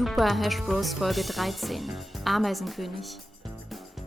Super Hash Bros Folge 13 Ameisenkönig.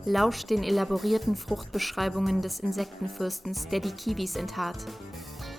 Lauscht den elaborierten Fruchtbeschreibungen des Insektenfürstens, der die Kiwis enttat.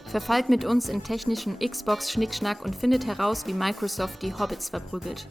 Verfallt mit uns in technischen Xbox-Schnickschnack und findet heraus, wie Microsoft die Hobbits verprügelt.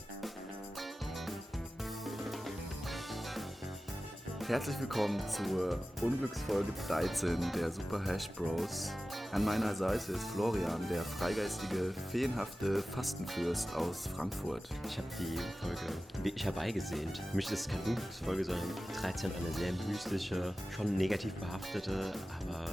Herzlich willkommen zur Unglücksfolge 13 der Super Hash Bros. An meiner Seite ist Florian, der freigeistige, feenhafte Fastenfürst aus Frankfurt. Ich habe die Folge wirklich herbeigesehnt. Für mich ist es keine Unglücksfolge, sondern 13 eine sehr mystische, schon negativ behaftete, aber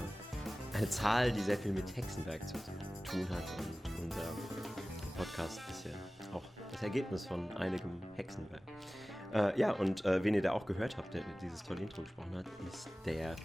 eine Zahl, die sehr viel mit Hexenwerk zu tun hat. Und unser Podcast ist ja auch das Ergebnis von einigem Hexenwerk. Äh, ja, und äh, wen ihr da auch gehört habt, der dieses tolle Intro gesprochen hat, ist der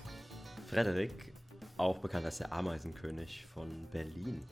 Frederik, auch bekannt als der Ameisenkönig von Berlin.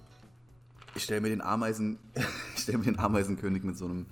Ich stelle mir, den Ameisen, stell mir den Ameisenkönig mit so einem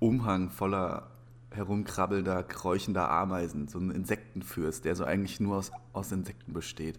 Umhang voller herumkrabbelnder, kräuchender Ameisen, so ein Insektenfürst, der so eigentlich nur aus, aus Insekten besteht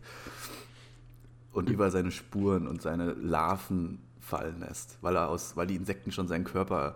und über seine Spuren und seine Larven fallen lässt, weil, er aus, weil die Insekten schon seinen Körper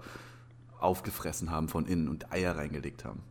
aufgefressen haben von innen und Eier reingelegt haben.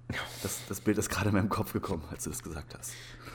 Das, das Bild ist gerade in meinem Kopf gekommen, als du das gesagt hast.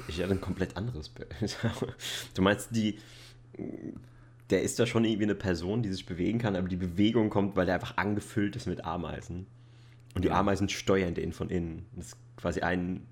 Ich hatte ein komplett anderes Bild. Du meinst, die, der ist da schon irgendwie eine Person, die sich bewegen kann, aber die Bewegung kommt, weil der einfach angefüllt ist mit Ameisen. Und die Ameisen steuern den von innen. Das ist quasi ein,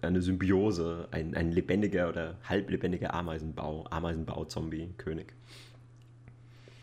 eine Symbiose, ein, ein lebendiger oder halblebendiger Ameisenbau, Ameisenbau-Zombie-König.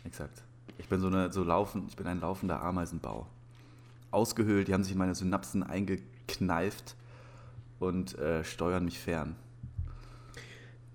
Exakt. Ich bin so eine, so laufen, ich bin ein laufender Ameisenbau ausgehöhlt, die haben sich in meine Synapsen eingekneift und äh, steuern mich fern.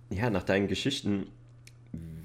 Ja, nach deinen Geschichten,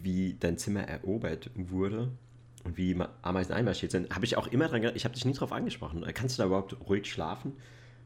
wie dein Zimmer erobert wurde und wie Ameisen einmarschiert sind, habe ich auch immer dran gedacht, ich habe dich nie darauf angesprochen. Kannst du da überhaupt ruhig schlafen?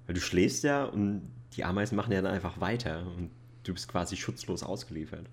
Weil du schläfst ja und die Ameisen machen ja dann einfach weiter und du bist quasi schutzlos ausgeliefert.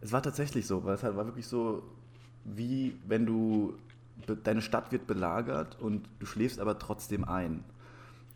Es war tatsächlich so, weil es halt war wirklich so, wie wenn du deine Stadt wird belagert und du schläfst aber trotzdem ein.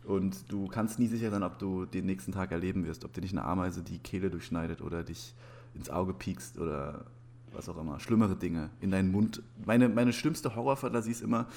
Und du kannst nie sicher sein, ob du den nächsten Tag erleben wirst, ob dir nicht eine Ameise die Kehle durchschneidet oder dich ins Auge piekst oder was auch immer. Schlimmere Dinge in deinen Mund. Meine, meine schlimmste Horrorfantasie ist immer,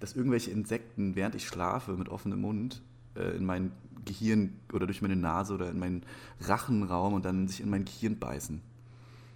dass irgendwelche Insekten, während ich schlafe, mit offenem Mund äh, in mein Gehirn oder durch meine Nase oder in meinen Rachenraum und dann sich in mein Gehirn beißen.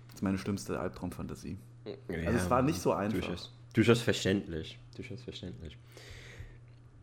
Das ist meine schlimmste Albtraumfantasie. Ja, also es war nicht so einfach. Durchaus. Durchaus verständlich. Durchaus verständlich.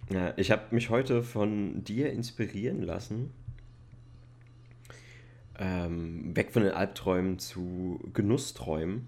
Ja, ich habe mich heute von dir inspirieren lassen. Ähm, weg von den Albträumen zu Genussträumen.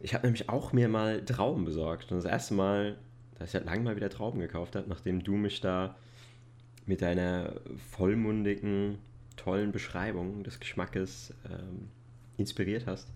Ich habe nämlich auch mir mal Trauben besorgt. Und das erste Mal, dass ich seit langem mal wieder Trauben gekauft habe, nachdem du mich da mit deiner vollmundigen, tollen Beschreibung des Geschmackes ähm, inspiriert hast.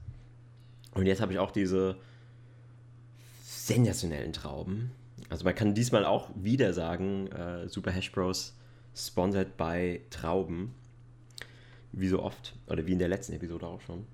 Und jetzt habe ich auch diese sensationellen Trauben. Also man kann diesmal auch wieder sagen, äh, Super Hash Bros. sponsored by Trauben. Wie so oft. Oder wie in der letzten Episode auch schon.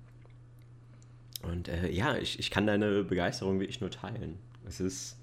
Und äh, ja, ich, ich kann deine Begeisterung wirklich nur teilen. Es ist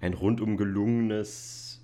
ein rundum gelungenes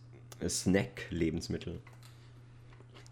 Snack-Lebensmittel.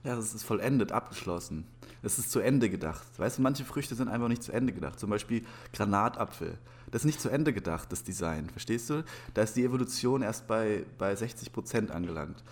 Ja, das ist vollendet, abgeschlossen. Es ist zu Ende gedacht. Weißt du, manche Früchte sind einfach nicht zu Ende gedacht. Zum Beispiel Granatapfel. Das ist nicht zu Ende gedacht, das Design. Verstehst du? Da ist die Evolution erst bei, bei 60 Prozent angelangt.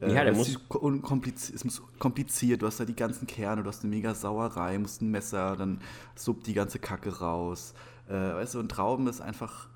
Äh, ja, der muss. Unkompliziert, es muss kompliziert. Du hast da die ganzen Kerne, du hast eine mega Sauerei, musst ein Messer, dann suppt die ganze Kacke raus. Äh, weißt du, und Trauben ist einfach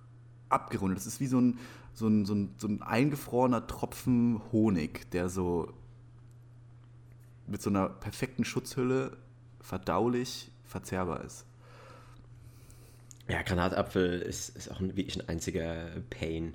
abgerundet. Das ist wie so ein, so ein, so ein, so ein eingefrorener Tropfen Honig, der so mit so einer perfekten Schutzhülle verdaulich verzehrbar ist. Ja, Granatapfel ist, ist auch wirklich ein einziger Pain.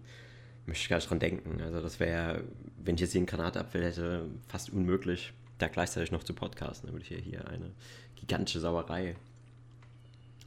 Möchte ich gar nicht dran denken. Also das wäre, wenn ich jetzt hier einen Granatapfel hätte, fast unmöglich, da gleichzeitig noch zu podcasten. Dann würde ich hier eine gigantische Sauerei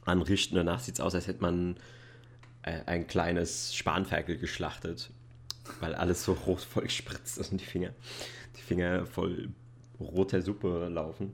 anrichten. Danach sieht es aus, als hätte man äh, ein kleines Spanferkel geschlachtet, weil alles so rot voll gespritzt ist und die Finger, die Finger voll roter Suppe laufen.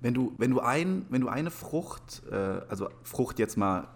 Wenn du, wenn du, ein, wenn du eine Frucht, äh, also Frucht jetzt mal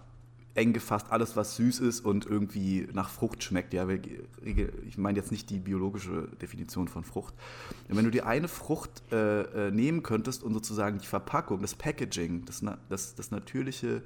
eng gefasst, alles was süß ist und irgendwie nach Frucht schmeckt, ja, ich meine jetzt nicht die biologische Definition von Frucht. Wenn du dir eine Frucht äh, äh, nehmen könntest und sozusagen die Verpackung, das Packaging, das, das, das natürliche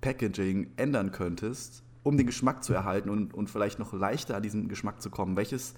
Packaging ändern könntest um den Geschmack zu erhalten und, und vielleicht noch leichter an diesen Geschmack zu kommen, welches,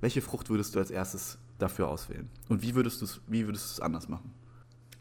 welche Frucht würdest du als erstes dafür auswählen? Und wie würdest du es wie würdest du es anders machen?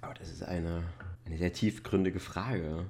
Oh, das ist eine, eine sehr tiefgründige Frage.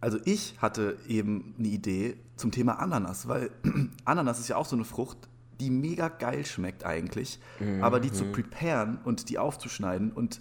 Also ich hatte eben eine Idee zum Thema Ananas, weil Ananas ist ja auch so eine Frucht, die mega geil schmeckt eigentlich, mhm. aber die zu preparen und die aufzuschneiden und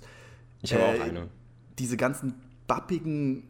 ich habe äh, auch eine. diese ganzen bappigen,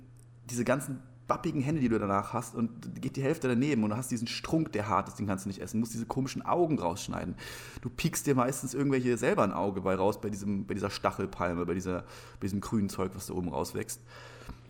diese ganzen bappigen Hände, die du danach hast und geht die Hälfte daneben und du hast diesen Strunk, der hart ist, den kannst du nicht essen, du musst diese komischen Augen rausschneiden. Du piekst dir meistens irgendwelche selber ein Auge bei raus bei, diesem, bei dieser Stachelpalme, bei, dieser, bei diesem grünen Zeug, was da oben rauswächst.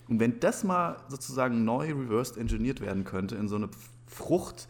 Und wenn das mal sozusagen neu reversed engineert werden könnte in so eine Frucht,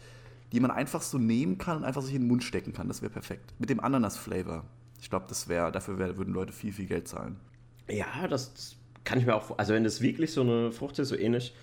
die man einfach so nehmen kann und einfach sich in den Mund stecken kann, das wäre perfekt. Mit dem Ananas-Flavor. Ich glaube, das wäre, dafür wär, würden Leute viel, viel Geld zahlen. Ja, das kann ich mir auch, also wenn das wirklich so eine Frucht ist, so ähnlich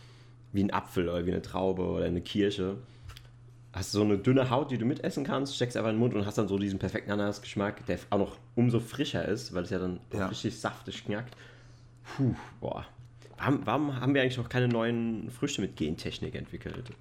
wie ein Apfel oder wie eine Traube oder eine Kirsche, hast du so eine dünne Haut, die du mitessen kannst, steckst einfach in den Mund und hast dann so diesen perfekten Ananas-Geschmack, der auch noch umso frischer ist, weil es ja dann ja. richtig saftig knackt. Puh, boah. Warum, warum, haben wir eigentlich noch keine neuen Früchte mit Gentechnik entwickelt?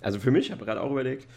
Also für mich, ich habe gerade auch überlegt,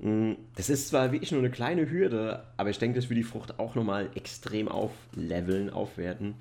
hm, das ist zwar wirklich nur eine kleine Hürde, aber ich denke, das würde die Frucht auch nochmal extrem aufleveln, aufwerten.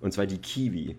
Und zwar die Kiwi.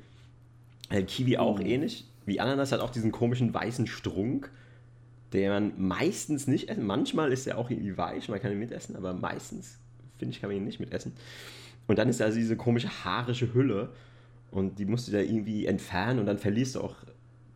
Kiwi auch oh. ähnlich wie Ananas hat auch diesen komischen weißen Strunk, den man meistens nicht essen. Manchmal ist er auch irgendwie weich, man kann ihn mitessen, aber meistens, finde ich, kann man ihn nicht mitessen. Und dann ist da also diese komische haarische Hülle und die musst du da irgendwie entfernen und dann verlierst du auch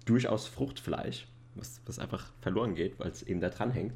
durchaus Fruchtfleisch, was, was einfach verloren geht, weil es eben da dran hängt.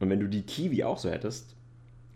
Und wenn du die Kiwi auch so hättest,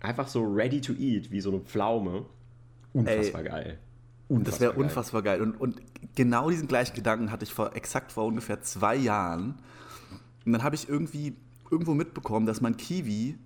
einfach so ready to eat, wie so eine Pflaume, unfassbar Ey, geil. Unfassbar das wäre unfassbar geil. Und, und genau diesen gleichen Gedanken hatte ich vor exakt vor ungefähr zwei Jahren. Und dann habe ich irgendwie irgendwo mitbekommen, dass man Kiwi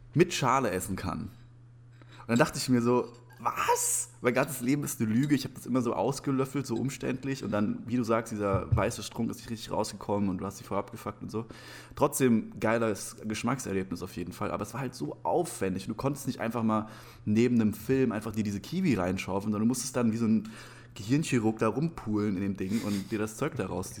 mit Schale essen kann. Und dann dachte ich mir so, was? Mein ganzes Leben ist eine Lüge. Ich habe das immer so ausgelöffelt, so umständlich. Und dann, wie du sagst, dieser weiße Strunk ist nicht richtig rausgekommen und du hast dich vorab gefuckt und so. Trotzdem geiles Geschmackserlebnis auf jeden Fall. Aber es war halt so aufwendig. Du konntest nicht einfach mal neben einem Film einfach dir diese Kiwi reinschaufeln, sondern du musstest dann wie so ein Gehirnchirurg da rumpulen in dem Ding und dir das Zeug da raus, die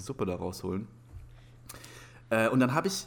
Suppe da rausholen. Äh, und dann habe ich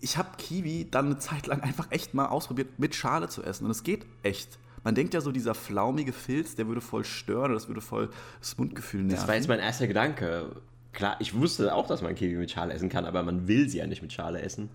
ich habe Kiwi dann eine Zeit lang einfach echt mal ausprobiert, mit Schale zu essen. Und es geht echt. Man denkt ja so, dieser flaumige Filz, der würde voll stören, das würde voll das Mundgefühl nerven. Das war jetzt mein erster Gedanke. Klar, ich wusste auch, dass man Kiwi mit Schale essen kann, aber man will sie ja nicht mit Schale essen.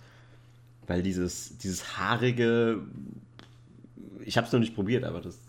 Weil dieses, dieses haarige, ich habe es noch nicht probiert, aber das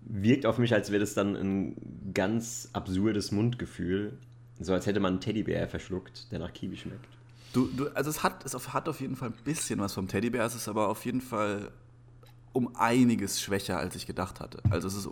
wirkt auf mich, als wäre das dann ein ganz absurdes Mundgefühl. So als hätte man einen Teddybär verschluckt, der nach Kiwi schmeckt. Du, du, also es hat, es hat auf jeden Fall ein bisschen was vom Teddybär, es ist aber auf jeden Fall um einiges schwächer, als ich gedacht hatte. Also es ist äh,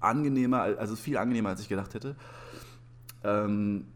angenehmer, also viel angenehmer, als ich gedacht hätte. Ähm,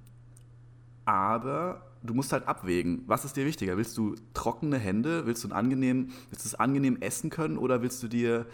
aber du musst halt abwägen, was ist dir wichtiger? Willst du trockene Hände? Willst du ein angenehm, willst du es angenehm essen können oder willst du dir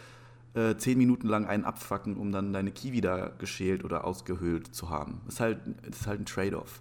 äh, zehn Minuten lang einen abfacken, um dann deine Kiwi da geschält oder ausgehöhlt zu haben? Das ist halt, das ist halt ein Trade-off.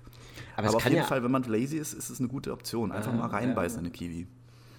Aber, Aber auf jeden ja Fall, wenn man lazy ist, ist es eine gute Option. Einfach ah, mal reinbeißen in eine Kiwi.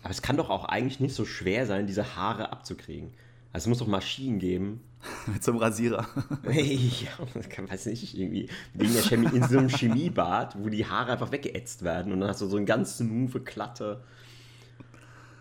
Aber es kann doch auch eigentlich nicht so schwer sein, diese Haare abzukriegen. Also es muss doch Maschinen geben. Einem Rasierer. ja, kann, weiß nicht, irgendwie in, der Chemie, in so einem Chemiebad, wo die Haare einfach weggeätzt werden und dann hast du so eine ganz smooth Klatte.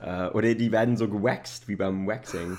Äh, oder die werden so gewaxt, wie beim Waxing.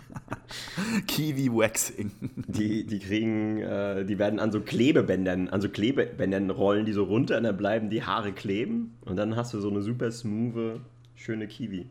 Kiwi-Waxing. Die, die kriegen, äh, die werden an so Klebebändern, an so Klebebändern rollen die so runter und dann bleiben die Haare kleben und dann hast du so eine super smooth schöne Kiwi.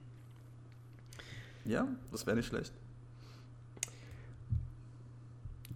Ja, das wäre nicht schlecht.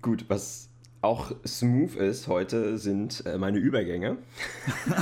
Gut, was auch smooth ist heute, sind äh, meine Übergänge.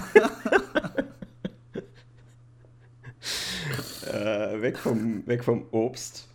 äh, weg, vom, weg vom Obst.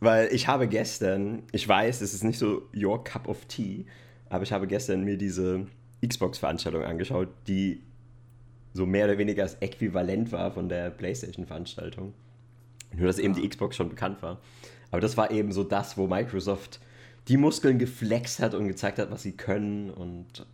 Weil ich habe gestern, ich weiß, es ist nicht so your cup of tea, aber ich habe gestern mir diese Xbox-Veranstaltung angeschaut, die so mehr oder weniger das Äquivalent war von der PlayStation-Veranstaltung. Nur, dass eben die Xbox schon bekannt war. Aber das war eben so das, wo Microsoft die Muskeln geflext hat und gezeigt hat, was sie können und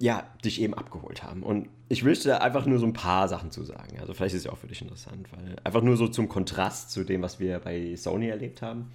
ja, dich eben abgeholt haben. Und ich möchte da einfach nur so ein paar Sachen zu sagen. Also vielleicht ist es ja auch für dich interessant, weil einfach nur so zum Kontrast zu dem, was wir bei Sony erlebt haben.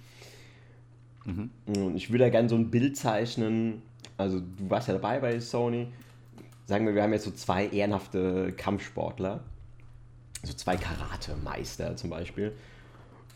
Mhm. Und ich würde da gerne so ein Bild zeichnen. Also du warst ja dabei bei Sony sagen wir, wir haben jetzt so zwei ehrenhafte Kampfsportler, so zwei Karate-Meister zum Beispiel.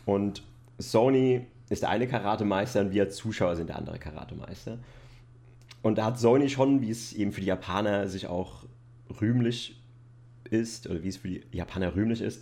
Und Sony ist der eine Karate-Meister und wir Zuschauer sind der andere Karate-Meister. Und da hat Sony schon, wie es eben für die Japaner sich auch rühmlich ist, oder wie es für die Japaner rühmlich ist,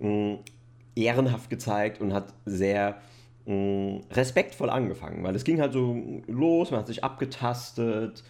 mh, ehrenhaft gezeigt und hat sehr mh, respektvoll angefangen, weil es ging halt so los, man hat sich abgetastet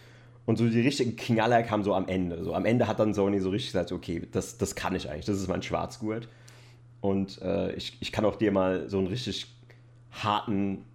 und so die richtigen Knaller kam so am Ende. So am Ende hat dann Sony so richtig gesagt, okay, das, das kann ich eigentlich, das ist mein Schwarzgurt. Und äh, ich, ich kann auch dir mal so einen richtig harten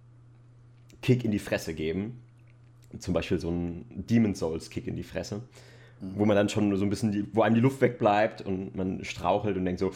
Kick in die Fresse geben. Zum Beispiel so einen Demon Souls Kick in die Fresse. Mhm. Wo man dann schon so ein bisschen, die, wo einem die Luft wegbleibt und man strauchelt und denkt so,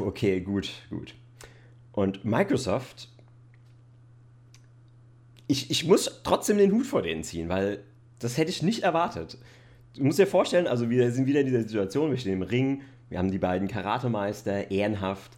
okay, gut, gut. Und Microsoft, ich, ich muss trotzdem den Hut vor denen ziehen, weil das hätte ich nicht erwartet. Du musst dir vorstellen, also wir sind wieder in dieser Situation, wir stehen im Ring, wir haben die beiden Karatemeister, ehrenhaft.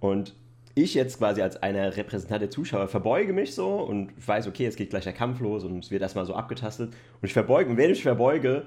Und ich jetzt quasi als einer Repräsentant der Zuschauer verbeuge mich so und ich weiß, okay, es geht gleich der Kampf los und es wird erstmal so abgetastet. Und ich verbeuge, und wenn ich verbeuge,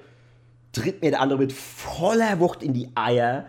tritt mir der andere mit voller Wucht in die Eier,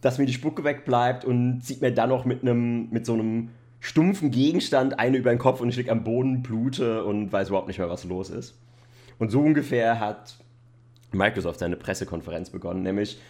dass mir die Spucke wegbleibt und zieht mir dann noch mit einem, mit so einem stumpfen Gegenstand eine über den Kopf und ich liege am Boden, blute und weiß überhaupt nicht mehr, was los ist. Und so ungefähr hat Microsoft seine Pressekonferenz begonnen, nämlich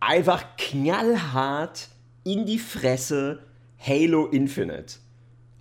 einfach knallhart in die Fresse Halo Infinite.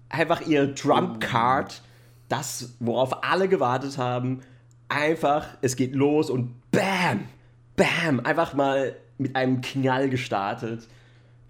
Einfach ihr Trump Card, das, worauf alle gewartet haben. Einfach, es geht los und bam, bam, einfach mal mit einem Knall gestartet.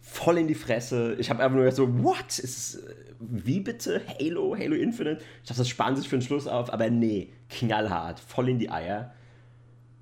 Voll in die Fresse. Ich habe einfach nur gedacht so, what? Ist, wie bitte? Halo? Halo Infinite? Ich dachte, das sparen sich für den Schluss auf, aber nee, knallhart, voll in die Eier.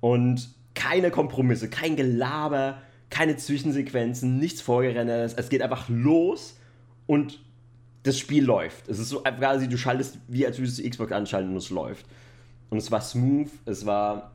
Und keine Kompromisse, kein Gelaber, keine Zwischensequenzen, nichts Vorgerennertes. Es geht einfach los und das Spiel läuft. Es ist so quasi, du schaltest wie als würdest du Xbox anschalten und es läuft. Und es war smooth, es war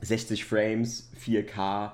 60 Frames, 4K.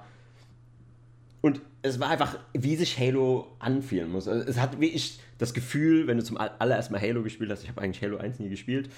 Und es war einfach, wie sich Halo anfühlen muss. Also es hat wie ich das Gefühl, wenn du zum allerersten Mal Halo gespielt hast, ich habe eigentlich Halo 1 nie gespielt,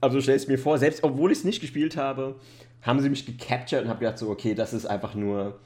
du stellst mir vor, selbst obwohl ich es nicht gespielt habe, haben sie mich gecaptured und habe gedacht so, okay, das ist einfach nur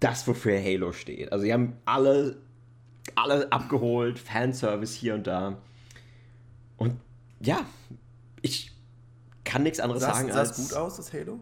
das, wofür Halo steht. Also sie haben alle, alle abgeholt, Fanservice hier und da. Und ja, ich kann nichts anderes sah's, sagen sah als... es gut aus, das Halo?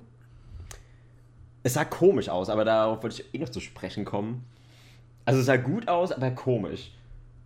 Es sah komisch aus, aber darauf wollte ich eh noch zu sprechen kommen. Also es sah gut aus, aber komisch.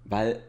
Weil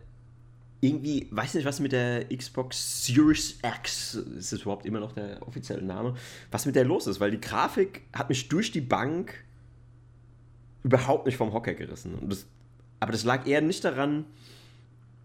irgendwie, weiß nicht, was mit der Xbox Series X, ist das überhaupt immer noch der offizielle Name, was mit der los ist, weil die Grafik hat mich durch die Bank überhaupt nicht vom Hocker gerissen. Das, aber das lag eher nicht daran,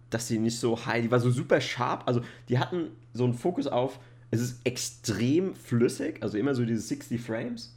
dass sie nicht so high, die war so super scharf, also die hatten so einen Fokus auf, es ist extrem flüssig, also immer so diese 60 Frames.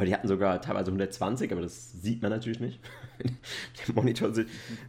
Weil die hatten sogar teilweise 120, aber das sieht man natürlich nicht. der Monitor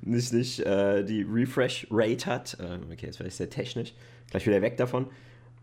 nicht, nicht äh, die Refresh-Rate hat. Äh, okay, jetzt vielleicht sehr technisch. Gleich wieder weg davon.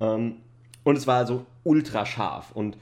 Ähm, und es war so ultra scharf. Und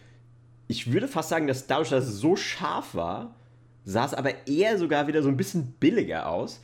ich würde fast sagen, dass dadurch, dass es so scharf war, sah es aber eher sogar wieder so ein bisschen billiger aus.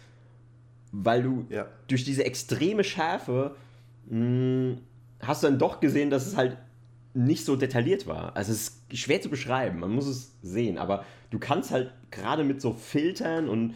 Weil du Ja. durch diese extreme Schärfe mh, hast du dann doch gesehen, dass es halt nicht so detailliert war. Also es ist schwer zu beschreiben, man muss es sehen, aber du kannst halt gerade mit so Filtern und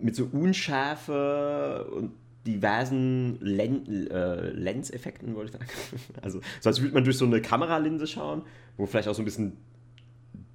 mit so Unschärfe und diversen Len äh, Lenseffekten, wollte ich sagen. Also so als würde man durch so eine Kameralinse schauen, wo vielleicht auch so ein bisschen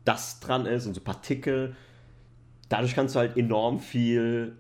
das dran ist und so Partikel. Dadurch kannst du halt enorm viel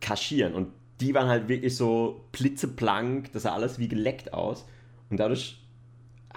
kaschieren und die waren halt wirklich so blitzeblank, das sah alles wie geleckt aus und dadurch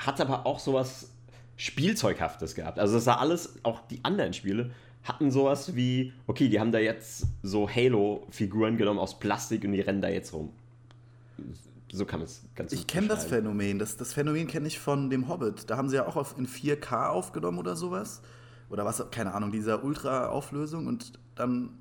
hat aber auch sowas Spielzeughaftes gehabt. Also das sah alles, auch die anderen Spiele hatten sowas wie, okay, die haben da jetzt so Halo-Figuren genommen aus Plastik und die rennen da jetzt rum. So kann man es ganz Ich kenne das. Phänomen. Das, das Phänomen kenne ich von dem Hobbit. Da haben sie ja auch auf, in 4K aufgenommen oder sowas. Oder was, keine Ahnung, dieser Ultra-Auflösung. Und dann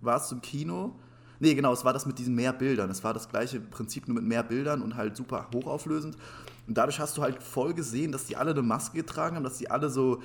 war es im Kino. Nee, genau, es war das mit diesen mehr Bildern. Es war das gleiche Prinzip, nur mit mehr Bildern und halt super hochauflösend. Und dadurch hast du halt voll gesehen, dass die alle eine Maske getragen haben, dass die alle so.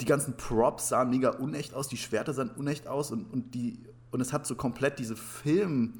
Die ganzen Props sahen mega unecht aus, die Schwerter sahen unecht aus und, und, die, und es hat so komplett diese Film.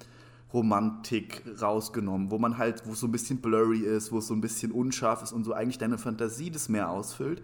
Romantik rausgenommen, wo man halt, wo es so ein bisschen blurry ist, wo es so ein bisschen unscharf ist und so eigentlich deine Fantasie das mehr ausfüllt.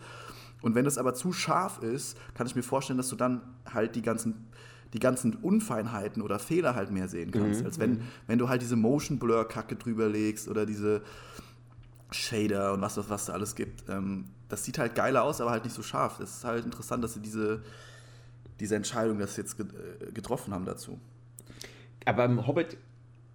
Und wenn es aber zu scharf ist, kann ich mir vorstellen, dass du dann halt die ganzen, die ganzen Unfeinheiten oder Fehler halt mehr sehen kannst. Mhm. Als wenn, wenn du halt diese Motion Blur-Kacke drüber legst oder diese Shader und was, was, was da alles gibt. Ähm, das sieht halt geiler aus, aber halt nicht so scharf. Es ist halt interessant, dass sie diese, diese Entscheidung das jetzt äh, getroffen haben dazu. Aber im Hobbit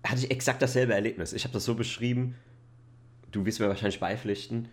hatte ich exakt dasselbe Erlebnis. Ich habe das so beschrieben, du wirst mir wahrscheinlich beipflichten.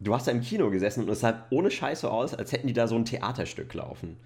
Du hast da im Kino gesessen und es sah ohne Scheiße aus, als hätten die da so ein Theaterstück laufen.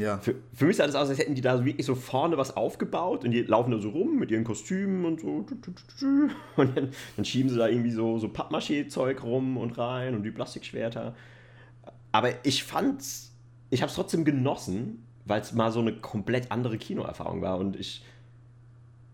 Ja. Für, für mich sah das aus, als hätten die da wirklich so vorne was aufgebaut und die laufen da so rum mit ihren Kostümen und so. Und dann, dann schieben sie da irgendwie so, so Pappmaché-Zeug rum und rein und die Plastikschwerter. Aber ich fand's, ich habe es trotzdem genossen, weil es mal so eine komplett andere Kinoerfahrung war und ich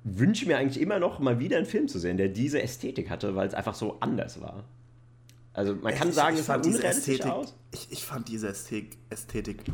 wünsche mir eigentlich immer noch mal wieder einen Film zu sehen, der diese Ästhetik hatte, weil es einfach so anders war. Also man kann ich, sagen, ich es sah unrealistisch Ästhetik, aus. Ich, ich fand diese Ästhetik, Ästhetik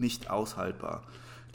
nicht aushaltbar.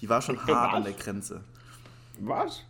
Die war schon hart an der Grenze. Was?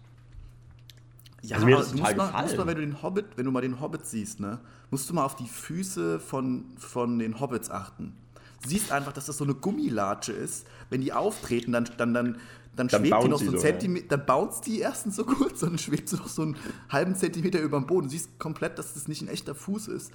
Ja, also mir das total musst, mal, musst mal, wenn du den Hobbit, wenn du mal den Hobbit siehst, ne, musst du mal auf die Füße von, von den Hobbits achten. Du siehst einfach, dass das so eine Gummilatsche ist. Wenn die auftreten, dann, dann, dann dann, dann schwebt die noch so einen Zentimeter, dann bounce die erstens so kurz und dann schwebt sie noch so einen halben Zentimeter über dem Boden. Du siehst komplett, dass das nicht ein echter Fuß ist.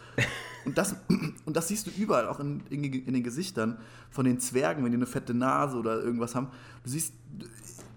Und das, und das siehst du überall, auch in, in, in den Gesichtern von den Zwergen, wenn die eine fette Nase oder irgendwas haben. Du siehst,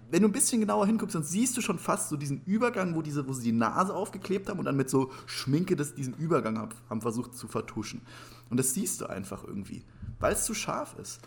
wenn du ein bisschen genauer hinguckst, dann siehst du schon fast so diesen Übergang, wo, diese, wo sie die Nase aufgeklebt haben und dann mit so Schminke das, diesen Übergang haben, haben versucht zu vertuschen. Und das siehst du einfach irgendwie, weil es zu scharf ist.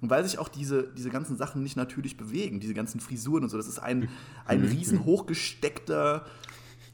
Und weil sich auch diese, diese ganzen Sachen nicht natürlich bewegen, diese ganzen Frisuren und so, das ist ein, ein riesen hochgesteckter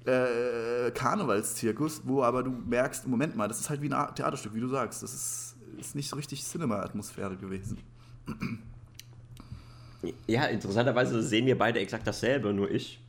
äh, Karnevalszirkus, wo aber du merkst, Moment mal, das ist halt wie ein Theaterstück, wie du sagst. Das ist, ist nicht so richtig Cinema-Atmosphäre gewesen. Ja, interessanterweise sehen wir beide exakt dasselbe, nur ich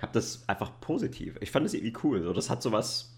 habe das einfach positiv. Ich fand das irgendwie cool. So, das hat so was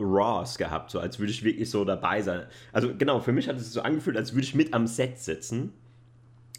Raws gehabt, so als würde ich wirklich so dabei sein. Also genau, für mich hat es sich so angefühlt, als würde ich mit am Set sitzen.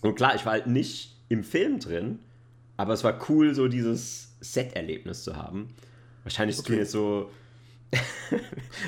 Und klar, ich war halt nicht im Film drin, aber es war cool, so dieses Set-Erlebnis zu haben. Wahrscheinlich okay. tun jetzt so,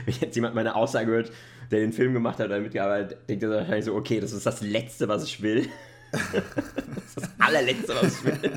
wenn jetzt jemand meine Aussage hört, der den Film gemacht hat oder mitgearbeitet, denkt er wahrscheinlich so, okay, das ist das Letzte, was ich will. das ist das allerletzte, was ich will.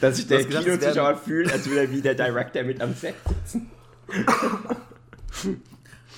Dass sich der Kinozuschauer fühlt, als würde er wie der Director mit am Set sitzen.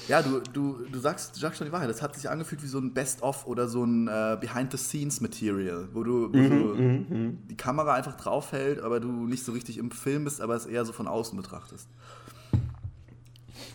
Ja, du, du, du, sagst, du sagst schon die Wahrheit. Das hat sich angefühlt wie so ein Best-of oder so ein äh, Behind-the-Scenes-Material, wo du, wo mhm, du mhm, mhm. die Kamera einfach draufhält, aber du nicht so richtig im Film bist, aber es eher so von außen betrachtest.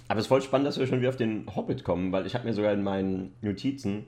Aber es ist voll spannend, dass wir schon wieder auf den Hobbit kommen, weil ich habe mir sogar in meinen Notizen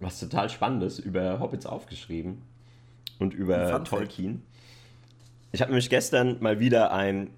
was total Spannendes über Hobbits aufgeschrieben und über Tolkien. Ich habe nämlich gestern mal wieder ein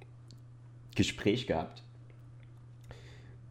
Gespräch gehabt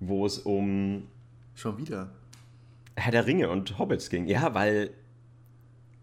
wo es um. Schon wieder. Herr der Ringe und Hobbits ging. Ja, weil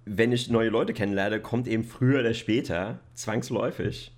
wenn ich neue Leute kennenlerne, kommt eben früher oder später, zwangsläufig,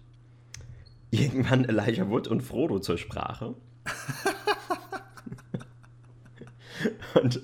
irgendwann Elijah Wood und Frodo zur Sprache. und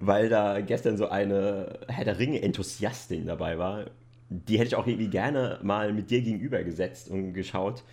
weil da gestern so eine Herr der Ringe-Enthusiastin dabei war, die hätte ich auch irgendwie gerne mal mit dir gegenüber gesetzt und geschaut,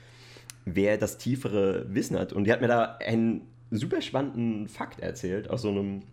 wer das tiefere Wissen hat. Und die hat mir da einen super spannenden Fakt erzählt aus so einem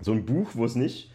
so ein Buch, wo es nicht,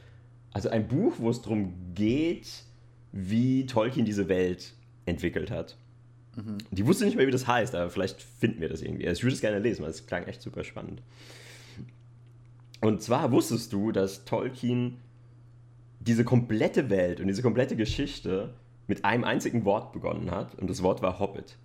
also ein Buch, wo es darum geht, wie Tolkien diese Welt entwickelt hat. Mhm. Die wusste nicht mehr, wie das heißt, aber vielleicht finden wir das irgendwie. Also ich würde es gerne lesen, weil es klang echt super spannend. Und zwar wusstest du, dass Tolkien diese komplette Welt und diese komplette Geschichte mit einem einzigen Wort begonnen hat und das Wort war Hobbit.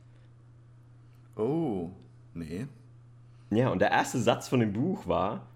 Oh, nee. Ja, und der erste Satz von dem Buch war,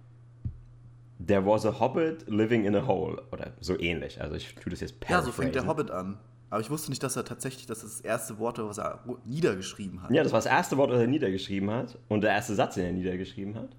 There was a Hobbit living in a hole. Oder so ähnlich. Also ich tue das jetzt Ja, so fängt der Hobbit an. Aber ich wusste nicht, dass er tatsächlich, dass das, das erste Wort was er niedergeschrieben hat. Ja, das war das erste Wort, was er niedergeschrieben hat. Und der erste Satz, den er niedergeschrieben hat.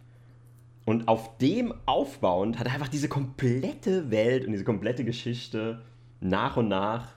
Und auf dem aufbauend hat er einfach diese komplette Welt und diese komplette Geschichte nach und nach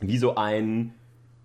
wie so ein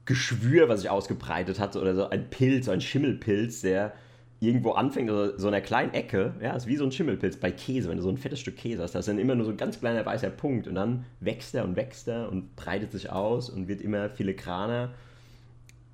Geschwür, was sich ausgebreitet hat, oder so ein Pilz, so ein Schimmelpilz, der irgendwo anfängt, also so einer kleinen Ecke, ja, ist wie so ein Schimmelpilz bei Käse, wenn du so ein fettes Stück Käse hast, da ist dann immer nur so ein ganz kleiner weißer Punkt und dann wächst er und wächst er und breitet sich aus und wird immer filigraner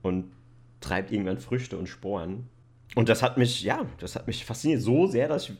und treibt irgendwann Früchte und Sporen. Und das hat mich, ja, das hat mich fasziniert so sehr, dass ich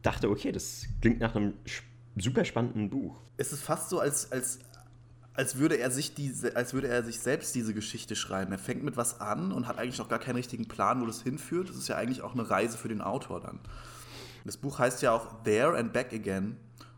dachte, okay, das klingt nach einem super spannenden Buch. Es ist fast so, als, als als würde er sich diese, als würde er sich selbst diese Geschichte schreiben. Er fängt mit was an und hat eigentlich noch gar keinen richtigen Plan, wo das hinführt. Das ist ja eigentlich auch eine Reise für den Autor dann. Das Buch heißt ja auch There and Back Again.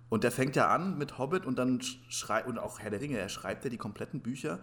Und der fängt ja an mit Hobbit und dann schreibt, und auch Herr der Ringe, er schreibt ja die kompletten Bücher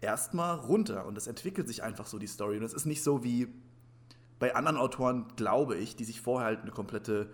erstmal runter. Und das entwickelt sich einfach so, die Story. Und es ist nicht so wie bei anderen Autoren, glaube ich, die sich vorher halt eine komplette,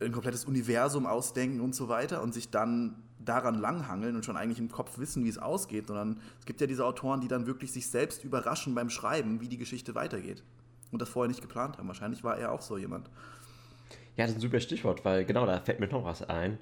ein komplettes Universum ausdenken und so weiter und sich dann daran langhangeln und schon eigentlich im Kopf wissen, wie es ausgeht, sondern es gibt ja diese Autoren, die dann wirklich sich selbst überraschen beim Schreiben, wie die Geschichte weitergeht. Und das vorher nicht geplant haben. Wahrscheinlich war er auch so jemand. Ja, das ist ein super Stichwort, weil genau, da fällt mir noch was ein.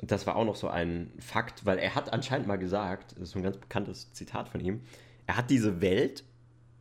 Das war auch noch so ein Fakt, weil er hat anscheinend mal gesagt, das ist ein ganz bekanntes Zitat von ihm, er hat diese Welt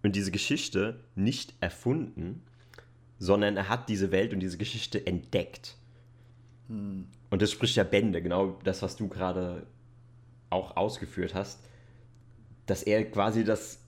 und diese Geschichte nicht erfunden, sondern er hat diese Welt und diese Geschichte entdeckt. Hm. Und das spricht ja Bände, genau das, was du gerade auch ausgeführt hast, dass er quasi das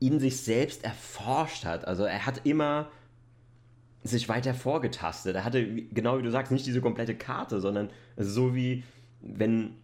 in sich selbst erforscht hat. Also er hat immer sich weiter vorgetastet. Er hatte, genau wie du sagst, nicht diese komplette Karte, sondern so wie wenn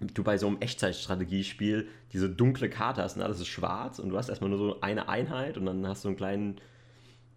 du bei so einem Echtzeitstrategiespiel diese dunkle Karte hast und alles ist schwarz und du hast erstmal nur so eine Einheit und dann hast du einen kleinen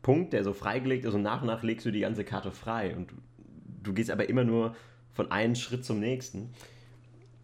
Punkt, der so freigelegt ist und nach und nach legst du die ganze Karte frei und du gehst aber immer nur von einem Schritt zum nächsten.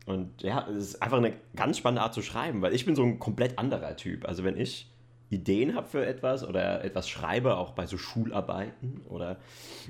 Und ja, es ist einfach eine ganz spannende Art zu schreiben, weil ich bin so ein komplett anderer Typ. Also wenn ich Ideen habe für etwas oder etwas schreibe, auch bei so Schularbeiten oder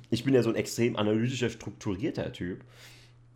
ich bin ja so ein extrem analytischer, strukturierter Typ.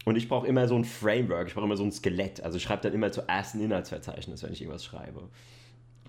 Und ich brauche immer so ein Framework, ich brauche immer so ein Skelett. Also ich schreibe dann immer zuerst ein Inhaltsverzeichnis, wenn ich irgendwas schreibe.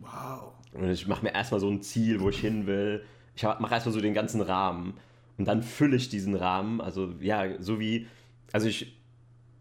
Wow. Und ich mache mir erstmal so ein Ziel, wo ich hin will. Ich mache erstmal so den ganzen Rahmen. Und dann fülle ich diesen Rahmen. Also ja, so wie also ich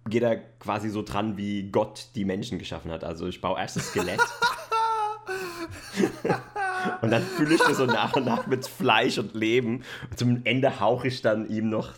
gehe da quasi so dran, wie Gott die Menschen geschaffen hat. Also ich baue erst das Skelett. und dann fülle ich das so nach und nach mit Fleisch und Leben. Und zum Ende hauche ich dann ihm noch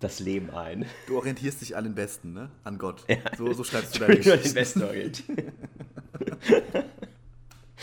das Leben ein. Du orientierst dich an den Besten, ne? An Gott. Ja, so, so schreibst du deine Geschichte. den Besten orientieren.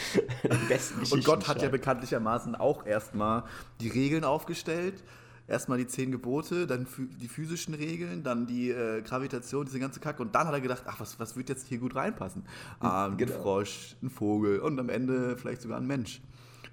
und Gott hat ja bekanntlichermaßen auch erstmal die Regeln aufgestellt erstmal die zehn Gebote, dann die physischen Regeln, dann die äh, Gravitation, diese ganze Kacke. Und dann hat er gedacht, ach, was, was wird jetzt hier gut reinpassen? Ah, ein genau. Frosch, ein Vogel und am Ende vielleicht sogar ein Mensch.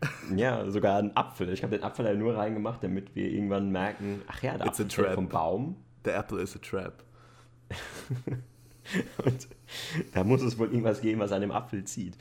Ja, sogar ein Apfel. Ich habe den Apfel ja nur reingemacht, damit wir irgendwann merken, ach ja, der It's Apfel fällt vom Baum. The apple is a trap. und da muss es wohl irgendwas geben, was an dem Apfel zieht.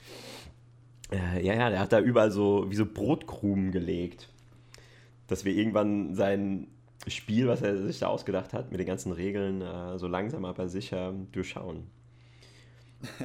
Äh, ja, ja, der hat da überall so wie so Brotkrumen gelegt dass wir irgendwann sein Spiel, was er sich da ausgedacht hat, mit den ganzen Regeln äh, so langsam aber sicher durchschauen.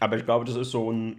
aber ich glaube, das ist so ein.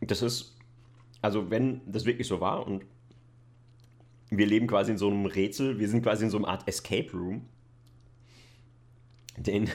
Das ist. Also, wenn das wirklich so war und wir leben quasi in so einem Rätsel, wir sind quasi in so einer Art Escape Room. Den,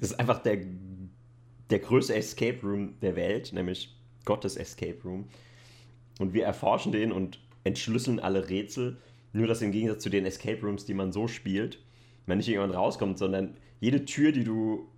das ist einfach der, der größte Escape Room der Welt, nämlich Gottes Escape Room. Und wir erforschen den und entschlüsseln alle Rätsel. Nur, dass im Gegensatz zu den Escape Rooms, die man so spielt, man nicht irgendwann rauskommt, sondern jede Tür, die du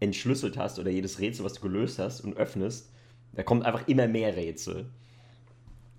entschlüsselt hast oder jedes Rätsel, was du gelöst hast und öffnest, da kommt einfach immer mehr Rätsel.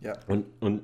Ja. Und, und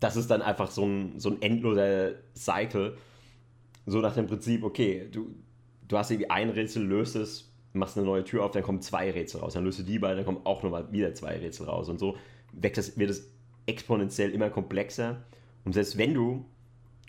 das ist dann einfach so ein, so ein endloser Cycle. So nach dem Prinzip, okay, du, du hast irgendwie ein Rätsel, löst es, machst eine neue Tür auf, dann kommen zwei Rätsel raus. Dann löst du die beiden, dann kommen auch nochmal wieder zwei Rätsel raus. Und so wird es, wird es exponentiell immer komplexer. Und selbst wenn du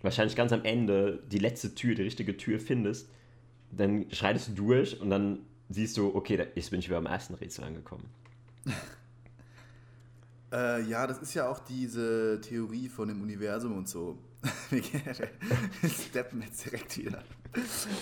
wahrscheinlich ganz am Ende die letzte Tür, die richtige Tür findest, dann schreitest du durch und dann siehst du, okay, jetzt bin ich wieder am ersten Rätsel angekommen. äh, ja, das ist ja auch diese Theorie von dem Universum und so. Wir steppen jetzt direkt wieder.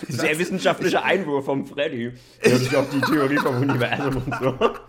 Sehr wissenschaftlicher Einwurf vom Freddy. Das ist auch die Theorie vom Universum und so.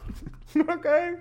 Okay.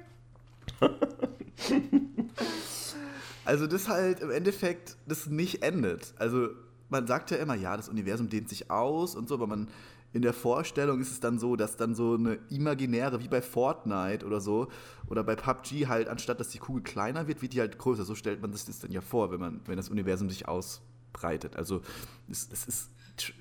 also das halt im Endeffekt das nicht endet. Also man sagt ja immer, ja, das Universum dehnt sich aus und so, aber man in der Vorstellung ist es dann so, dass dann so eine imaginäre, wie bei Fortnite oder so, oder bei PUBG halt, anstatt dass die Kugel kleiner wird, wird die halt größer. So stellt man sich das dann ja vor, wenn, man, wenn das Universum sich ausbreitet. Also es, es, ist,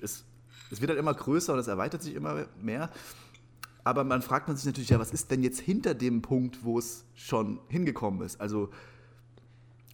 es, es wird halt immer größer und es erweitert sich immer mehr. Aber man fragt man sich natürlich, ja, was ist denn jetzt hinter dem Punkt, wo es schon hingekommen ist? Also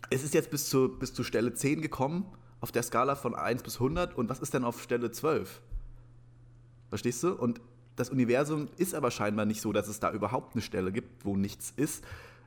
es ist jetzt bis zu, bis zu Stelle 10 gekommen, auf der Skala von 1 bis 100. Und was ist denn auf Stelle 12? Verstehst du? Und das Universum ist aber scheinbar nicht so, dass es da überhaupt eine Stelle gibt, wo nichts ist.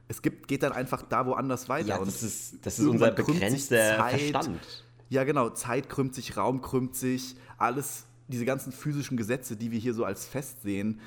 Es gibt, geht dann einfach da woanders weiter. Ja, das ist, das ist unser begrenzter Verstand. Ja, genau. Zeit krümmt sich, Raum krümmt sich, alles, diese ganzen physischen Gesetze, die wir hier so als fest sehen,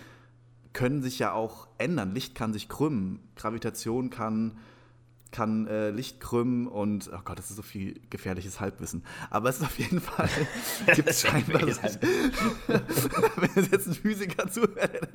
können sich ja auch ändern. Licht kann sich krümmen, Gravitation kann, kann äh, Licht krümmen und, oh Gott, das ist so viel gefährliches Halbwissen. Aber es ist auf jeden Fall, gibt es scheinbar, wenn es jetzt ein Physiker zuhört,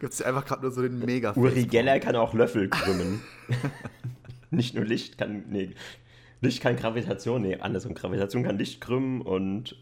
gibt es einfach gerade nur so den mega Uri Geller kann auch Löffel krümmen. Nicht nur Licht kann, nee, Licht kann Gravitation, nee, andersrum. Gravitation kann Licht krümmen und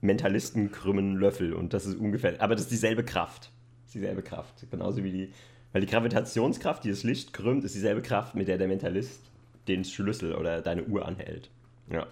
Mentalisten krümmen Löffel und das ist ungefähr, aber das ist dieselbe Kraft ist dieselbe Kraft. Genauso wie die. Weil die Gravitationskraft, die das Licht krümmt, ist dieselbe Kraft, mit der der Mentalist den Schlüssel oder deine Uhr anhält. Ja.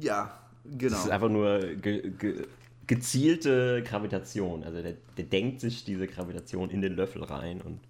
Ja, genau. Das ist einfach nur ge ge gezielte Gravitation. Also der, der denkt sich diese Gravitation in den Löffel rein und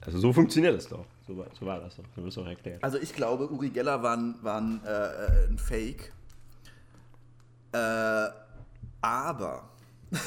also so funktioniert das doch. So war, so war das doch. So wird es auch erklärt. Also ich glaube, Uri Geller war ein, war ein, äh, ein Fake. Äh, aber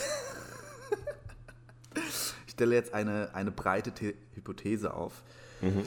stelle jetzt eine, eine breite The Hypothese auf, mhm,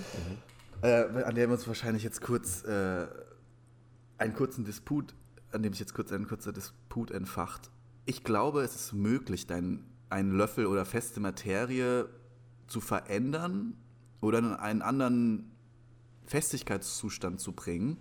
äh, an der wir uns wahrscheinlich jetzt kurz äh, einen kurzen Disput, an dem ich jetzt kurz einen kurzer Disput entfacht. Ich glaube, es ist möglich, dein, einen Löffel oder feste Materie zu verändern oder in einen anderen Festigkeitszustand zu bringen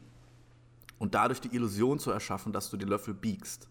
und dadurch die Illusion zu erschaffen, dass du den Löffel biegst.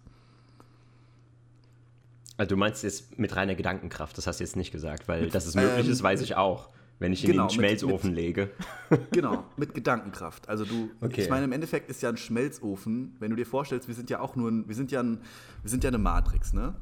Also du meinst jetzt mit reiner Gedankenkraft, das hast du jetzt nicht gesagt, weil dass es möglich ähm, ist, weiß ich auch, wenn ich ihn genau, in den Schmelzofen mit, lege. Genau, mit Gedankenkraft. Also du, okay. ich meine, im Endeffekt ist ja ein Schmelzofen, wenn du dir vorstellst, wir sind ja auch nur ein, wir sind ja ein, wir sind ja eine Matrix, ne?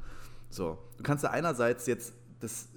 So, du kannst ja einerseits jetzt das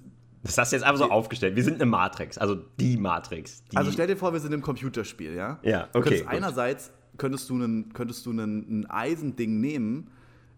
das hast du jetzt einfach so aufgestellt. Wir sind eine Matrix, also die Matrix. Die also stell dir vor, wir sind im Computerspiel, ja? Ja, okay. Könntest einerseits könntest du, einen, könntest du einen, ein Eisending nehmen,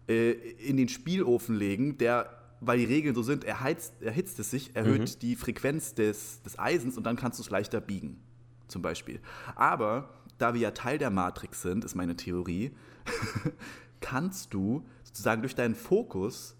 äh, in den Spielofen legen, der, weil die Regeln so sind, erheizt, erhitzt es sich, erhöht mhm. die Frequenz des, des Eisens und dann kannst du es leichter biegen, zum Beispiel. Aber da wir ja Teil der Matrix sind, ist meine Theorie, kannst du sozusagen durch deinen Fokus,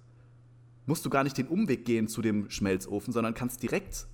musst du gar nicht den Umweg gehen zu dem Schmelzofen, sondern kannst direkt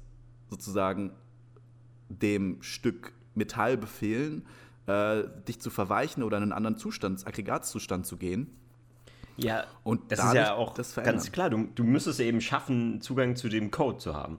sozusagen dem Stück Metall befehlen, äh, dich zu verweichen oder in einen anderen Zustand, Aggregatzustand zu gehen. Ja, und das ist ja auch ganz klar. Du, du müsstest eben schaffen, Zugang zu dem Code zu haben.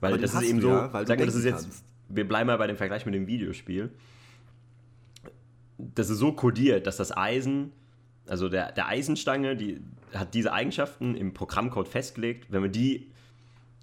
Weil das ist eben so, ja, weil sag mal, das ist jetzt, kannst. wir bleiben mal bei dem Vergleich mit dem Videospiel. Das ist so kodiert, dass das Eisen, also der, der Eisenstange, die hat diese Eigenschaften im Programmcode festgelegt. Wenn man die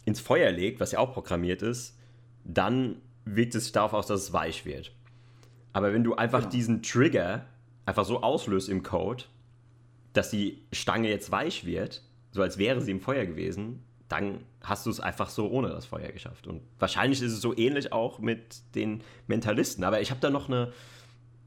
ins Feuer legt, was ja auch programmiert ist, dann wirkt es sich darauf aus, dass es weich wird. Aber wenn du einfach genau. diesen Trigger einfach so auslöst im Code, dass die Stange jetzt weich wird, so als wäre sie im Feuer gewesen, dann hast du es einfach so ohne das Feuer geschafft. Und wahrscheinlich ist es so ähnlich auch mit den Mentalisten. Aber ich habe da noch eine,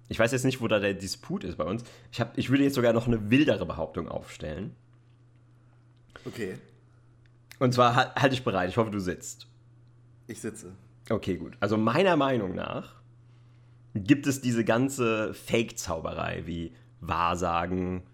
ich weiß jetzt nicht, wo da der Disput ist bei uns. Ich, hab, ich würde jetzt sogar noch eine wildere Behauptung aufstellen. Okay. Und zwar halte ich bereit. Ich hoffe, du sitzt. Ich sitze. Okay, gut. Also meiner Meinung nach gibt es diese ganze Fake-Zauberei wie Wahrsagen,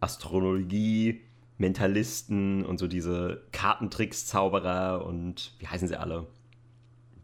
Astrologie, Mentalisten und so diese Kartentricks-Zauberer und wie heißen sie alle?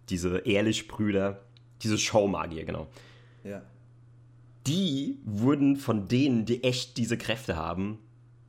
Diese Ehrlich-Brüder, diese Showmagier, genau. Ja. Die wurden von denen, die echt diese Kräfte haben,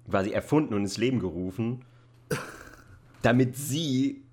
quasi erfunden und ins Leben gerufen, damit sie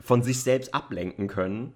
von sich selbst ablenken können,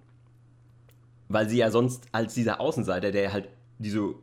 weil sie ja sonst als dieser Außenseiter, der halt diese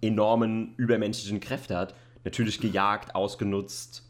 enormen übermenschlichen Kräfte hat, natürlich gejagt, ausgenutzt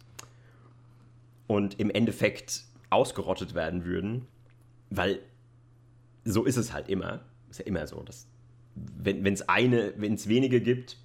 und im Endeffekt ausgerottet werden würden, weil so ist es halt immer. Ist ja immer so, dass wenn es eine, wenn es wenige gibt,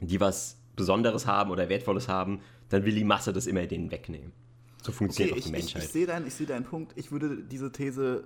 die was Besonderes haben oder Wertvolles haben, dann will die Masse das immer denen wegnehmen. So funktioniert Okay, auch die ich, ich, Menschheit. ich sehe deinen, ich sehe deinen Punkt. Ich würde diese These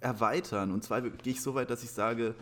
äh, erweitern. Und zwar gehe ich so weit, dass ich sage,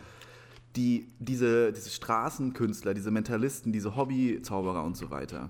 die, diese, diese Straßenkünstler, diese Mentalisten, diese Hobbyzauberer und so weiter,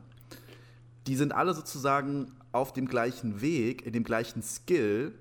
die sind alle sozusagen auf dem gleichen Weg, in dem gleichen Skill.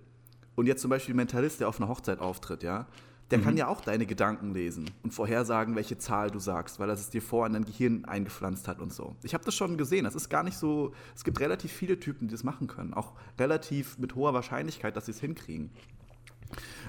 Und jetzt zum Beispiel ein Mentalist, der auf einer Hochzeit auftritt, ja, der kann ja auch deine Gedanken lesen und vorhersagen, welche Zahl du sagst, weil er es dir vor in dein Gehirn eingepflanzt hat und so. Ich habe das schon gesehen. Das ist gar nicht so. Es gibt relativ viele Typen, die das machen können. Auch relativ mit hoher Wahrscheinlichkeit, dass sie es hinkriegen.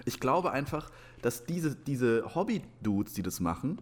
Ich glaube einfach, dass diese, diese Hobby-Dudes, die das machen,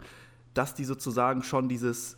dass die sozusagen schon dieses,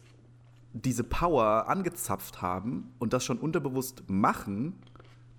diese Power angezapft haben und das schon unterbewusst machen,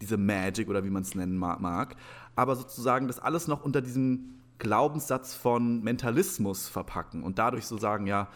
diese Magic oder wie man es nennen ma- mag, aber sozusagen das alles noch unter diesem Glaubenssatz von Mentalismus verpacken und dadurch so sagen, ja,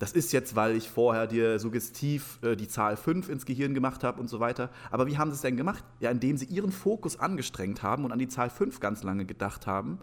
das ist jetzt, weil ich vorher dir suggestiv äh, die Zahl 5 ins Gehirn gemacht habe und so weiter. Aber wie haben sie es denn gemacht? Ja, indem sie ihren Fokus angestrengt haben und an die Zahl 5 ganz lange gedacht haben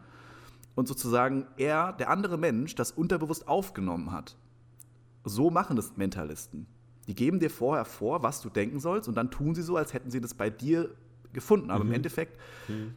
und sozusagen er, der andere Mensch, das unterbewusst aufgenommen hat. So machen das Mentalisten. Die geben dir vorher vor, was du denken sollst, und dann tun sie so, als hätten sie das bei dir gefunden. Aber im Endeffekt,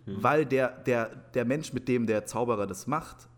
weil der, der, der Mensch, mit dem der Zauberer das macht,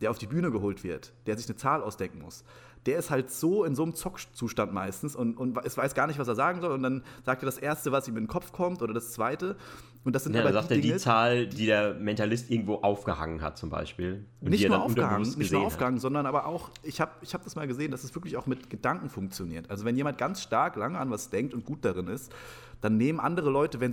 der auf die Bühne geholt wird, der sich eine Zahl ausdenken muss, der ist halt so in so einem Zockzustand meistens und, und es weiß gar nicht, was er sagen soll. Und dann sagt er das Erste, was ihm in den Kopf kommt, oder das Zweite. Und das sind Ja, aber dann sagt er die Dinge, Zahl, die der Mentalist irgendwo aufgehangen hat, zum Beispiel. Und die nicht nur aufgehangen, nicht nur aufgehangen, sondern aber auch, ich habe ich hab das mal gesehen, dass es wirklich auch mit Gedanken funktioniert. Also wenn jemand ganz stark lange an was denkt und gut darin ist, dann nehmen andere Leute, wenn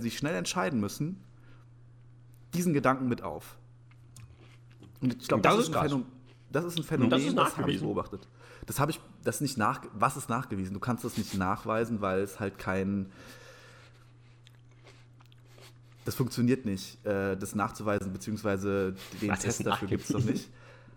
sie schnell entscheiden müssen, diesen Gedanken mit auf. Und ich glaube, Das das, ist ein. Phänomen, das ist ein Phänomen, das ist das habe ich beobachtet. Das habe ich, das nicht nach, was ist nachgewiesen? Du kannst das nicht nachweisen, weil es halt kein, das funktioniert nicht, äh, das nachzuweisen, beziehungsweise den Was Test dafür gibt es noch nicht.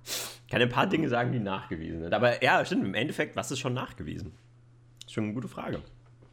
Ich kann ein paar Dinge sagen, die nachgewiesen sind. Aber ja, stimmt, im Endeffekt, was ist schon nachgewiesen? Ist schon eine gute Frage.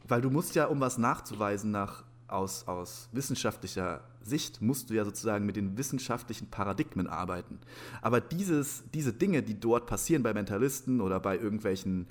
Weil du musst ja, um was nachzuweisen nach, aus, aus wissenschaftlicher Sicht, musst du ja sozusagen mit den wissenschaftlichen Paradigmen arbeiten. Aber dieses, diese Dinge, die dort passieren bei Mentalisten oder bei irgendwelchen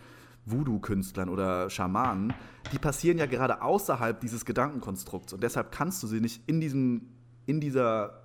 Voodoo-Künstlern oder Schamanen, die passieren ja gerade außerhalb dieses Gedankenkonstrukts. Und deshalb kannst du sie nicht in diesem, in dieser,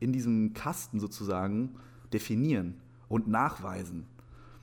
in diesem Kasten sozusagen definieren und nachweisen.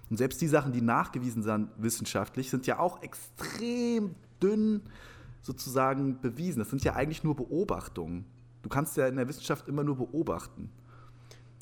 Und selbst die Sachen, die nachgewiesen sind wissenschaftlich, sind ja auch extrem dünn sozusagen bewiesen. Das sind ja eigentlich nur Beobachtungen. Du kannst ja in der Wissenschaft immer nur beobachten.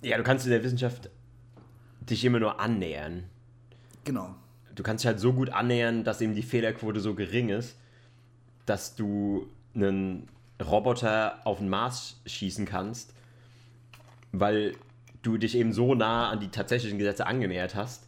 Ja, du kannst in der Wissenschaft dich immer nur annähern. Genau. Du kannst dich halt so gut annähern, dass eben die Fehlerquote so gering ist, dass du einen Roboter auf den Mars schießen kannst, weil du dich eben so nah an die tatsächlichen Gesetze angenähert hast,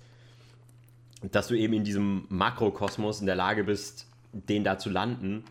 dass du eben in diesem Makrokosmos in der Lage bist, den da zu landen.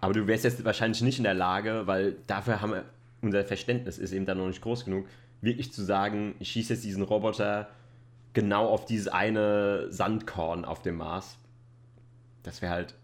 Aber du wärst jetzt wahrscheinlich nicht in der Lage, weil dafür haben wir, unser Verständnis ist eben dann noch nicht groß genug, wirklich zu sagen, ich schieße jetzt diesen Roboter genau auf dieses eine Sandkorn auf dem Mars. Das wäre halt,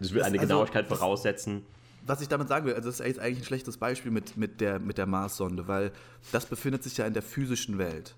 das würde eine also, Genauigkeit voraussetzen. Was ich damit sagen will, also das ist jetzt eigentlich ein schlechtes Beispiel mit, mit, der, mit der Marssonde, weil das befindet sich ja in der physischen Welt.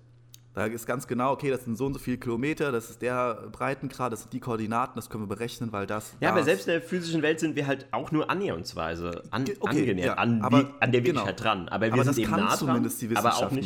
Da ist ganz genau, okay, das sind so und so viele Kilometer, das ist der Breitengrad, das sind die Koordinaten, das können wir berechnen, weil das. Ja, aber das- selbst in der physischen Welt sind wir halt auch nur annäherungsweise an, okay, angenähert, ja, an, aber- wie, an der genau. Wirklichkeit dran. Aber wir aber sind das eben kann nah dran, zumindest die aber auch Wissenschaft nicht.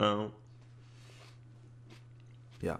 machen. Äh, Ja.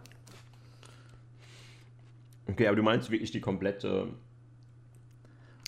okay, aber du meinst wirklich die komplette.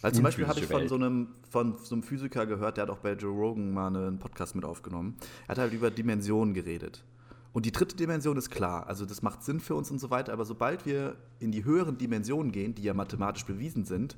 Weil zum Beispiel habe ich von so, einem, von so einem Physiker gehört, der hat auch bei Joe Rogan mal einen Podcast mit aufgenommen. Er hat halt über Dimensionen geredet. Und die dritte Dimension ist klar, also das macht Sinn für uns und so weiter, aber sobald wir in die höheren Dimensionen gehen, die ja mathematisch bewiesen sind,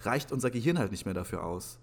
reicht unser Gehirn halt nicht mehr dafür aus.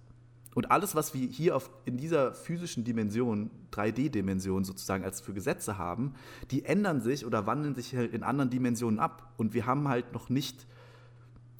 Und alles, was wir hier auf, in dieser physischen Dimension, 3D-Dimension sozusagen als für Gesetze haben, die ändern sich oder wandeln sich halt in anderen Dimensionen ab. Und wir haben halt noch nicht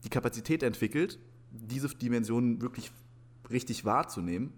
die Kapazität entwickelt, diese Dimensionen wirklich richtig wahrzunehmen.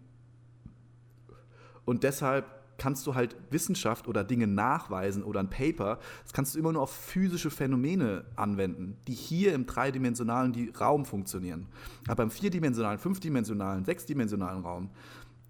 Und deshalb kannst du halt Wissenschaft oder Dinge nachweisen oder ein Paper, das kannst du immer nur auf physische Phänomene anwenden, die hier im dreidimensionalen Raum funktionieren. Aber im vierdimensionalen, fünfdimensionalen, sechsdimensionalen Raum,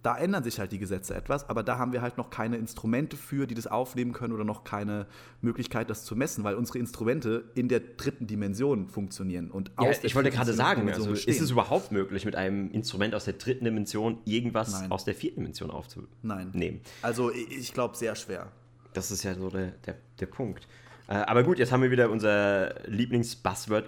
da ändern sich halt die Gesetze etwas, aber da haben wir halt noch keine Instrumente für, die das aufnehmen können oder noch keine Möglichkeit, das zu messen, weil unsere Instrumente in der dritten Dimension funktionieren. Und Ja, ich wollte gerade sagen, also, ist es überhaupt möglich, mit einem Instrument aus der dritten Dimension irgendwas Nein. aus der vierten Dimension aufzunehmen? Nein. Also ich, ich glaube sehr schwer. Das ist ja so der, der, der Punkt. Äh, aber gut, jetzt haben wir wieder unser Lieblings-Buzzword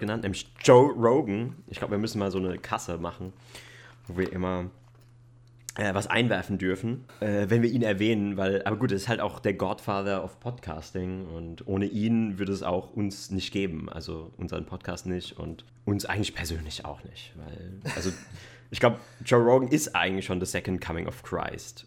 genannt, nämlich Joe Rogan. Ich glaube, wir müssen mal so eine Kasse machen, wo wir immer äh, was einwerfen dürfen, äh, wenn wir ihn erwähnen, weil, aber gut, er ist halt auch der Godfather of Podcasting und ohne ihn würde es auch uns nicht geben, also unseren Podcast nicht und uns eigentlich persönlich auch nicht, weil, also ich glaube, Joe Rogan ist eigentlich schon the second coming of Christ,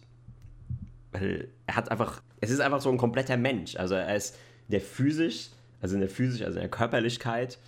weil er hat einfach, es ist einfach so ein kompletter Mensch, also er ist der physisch, also in der physisch, also in der Körperlichkeit,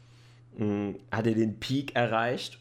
mh, hat er den Peak erreicht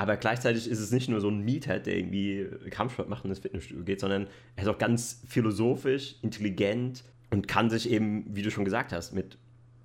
aber gleichzeitig ist es nicht nur so ein Meathead, der irgendwie Kampfsport macht und ins Fitnessstudio geht, sondern er ist auch ganz philosophisch, intelligent und kann sich eben, wie du schon gesagt hast, mit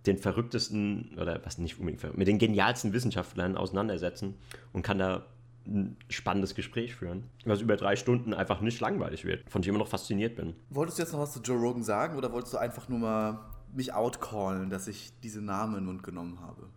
den verrücktesten, oder was nicht unbedingt verrückt, mit den genialsten Wissenschaftlern auseinandersetzen und kann da ein spannendes Gespräch führen, was über drei Stunden einfach nicht langweilig wird, von dem ich immer noch fasziniert bin. Wolltest du jetzt noch was zu Joe Rogan sagen oder wolltest du einfach nur mal mich outcallen, dass ich diese Namen in den Mund genommen habe?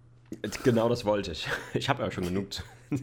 Genau das wollte ich. Ich habe ja schon genug.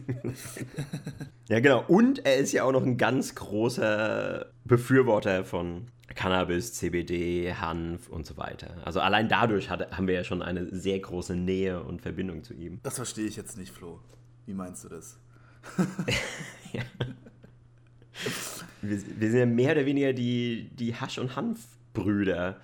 ja, genau. Und er ist ja auch noch ein ganz großer Befürworter von Cannabis, CBD, Hanf und so weiter. Also allein dadurch hat, haben wir ja schon eine sehr große Nähe und Verbindung zu ihm. Das verstehe ich jetzt nicht, Flo. Wie meinst du das? Ja. Wir, wir sind ja mehr oder weniger die, die Hasch- und Hanfbrüder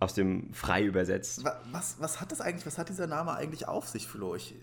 aus dem frei übersetzt. Wa- Was, was hat das eigentlich, was hat dieser Name eigentlich auf sich, Flo? Ich,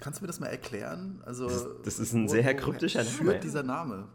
kannst du mir das mal erklären? Also, Das- das ist ein sehr kryptischer führt Name, ja. dieser Name?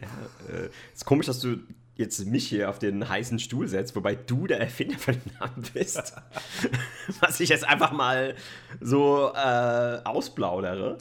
Äh, ist komisch, dass du jetzt mich hier auf den heißen Stuhl setzt, wobei du der Erfinder von dem Namen bist. Was ich jetzt einfach mal so äh, ausplaudere.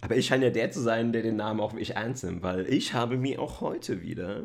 Aber ich scheine ja der zu sein, der den Namen auch wirklich ernst nimmt, weil ich habe mir auch heute wieder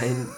ein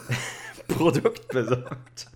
Produkt besorgt,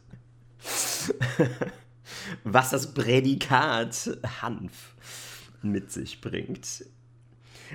was das Prädikat Hanf mit sich bringt.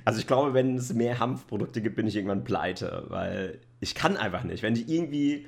Also ich glaube, wenn es mehr Hanfprodukte gibt, bin ich irgendwann pleite, weil ich kann einfach nicht. Wenn ich irgendwie,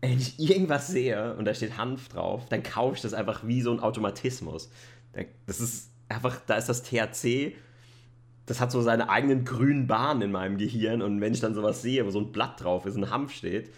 wenn ich irgendwas sehe und da steht Hanf drauf, dann kaufe ich das einfach wie so ein Automatismus. Da- Das ist einfach, da ist das THC, das hat so seine eigenen grünen Bahnen in meinem Gehirn und wenn ich dann sowas sehe, wo so ein Blatt drauf ist, ein Hanf steht,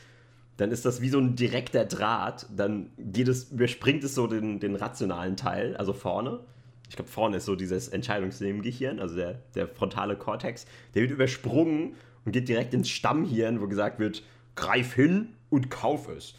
dann ist das wie so ein direkter Draht, dann geht es, überspringt es so den, den rationalen Teil, also vorne. Ich glaube, vorne ist so dieses Entscheidungssystem im Gehirn, also der, der frontale Kortex. Der wird übersprungen und geht direkt ins Stammhirn, wo gesagt wird, greif hin und kauf es.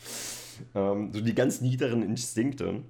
Ähm, so die ganz niederen Instinkte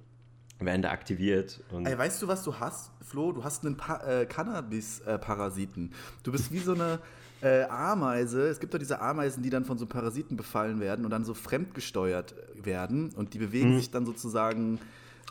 werden da aktiviert. Ey, weißt du, was du hast, Flo? Du hast einen äh, Cannabis-Parasiten. du bist wie so eine äh, Ameise. Es gibt doch diese Ameisen, die dann von so Parasiten befallen werden und dann so fremdgesteuert werden. Und die bewegen sich dann sozusagen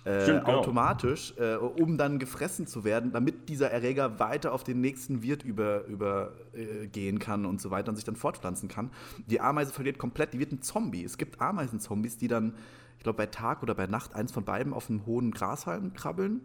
äh, Mhm. Stimmt, genau. automatisch, äh, um dann gefressen zu werden, damit dieser Erreger weiter auf den nächsten Wirt übergehen über, äh, kann und so weiter und sich dann fortpflanzen kann. Die Ameise verliert komplett, die wird ein Zombie. Es gibt Ameisenzombies, die dann, ich glaube, bei Tag oder bei Nacht eins von beiden auf einem hohen Grashalm krabbeln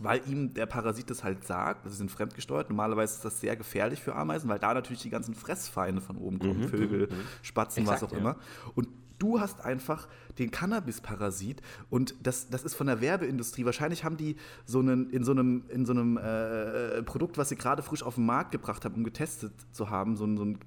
weil ihm der Parasit das halt sagt, also sie sind fremdgesteuert. Normalerweise ist das sehr gefährlich für Ameisen, weil da natürlich die ganzen Fressfeinde von oben kommen, Vögel, Spatzen, was Exakt, auch ja. immer. Und du hast einfach den Cannabis-Parasit und das, das ist von der Werbeindustrie. Wahrscheinlich haben die so einen, in so einem, in so einem äh, Produkt, was sie gerade frisch auf den Markt gebracht haben, um getestet zu haben, so ein, so ein,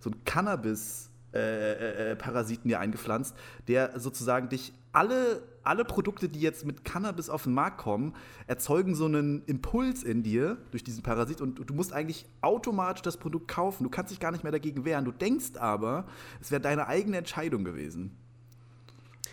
so ein Cannabis- äh, äh, Parasiten dir eingepflanzt, der sozusagen dich alle, alle Produkte, die jetzt mit Cannabis auf den Markt kommen, erzeugen so einen Impuls in dir durch diesen Parasit und du musst eigentlich automatisch das Produkt kaufen. Du kannst dich gar nicht mehr dagegen wehren. Du denkst aber, es wäre deine eigene Entscheidung gewesen.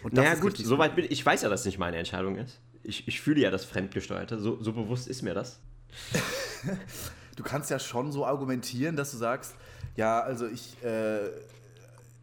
Und naja, gut, soweit bin ich. Ich weiß ja, dass nicht meine Entscheidung ist. Ich, ich fühle ja das Fremdgesteuerte. So, so bewusst ist mir das. du kannst ja schon so argumentieren, dass du sagst, ja, also ich, äh,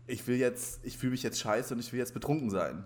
ich will jetzt, ich fühle mich jetzt scheiße und ich will jetzt betrunken sein.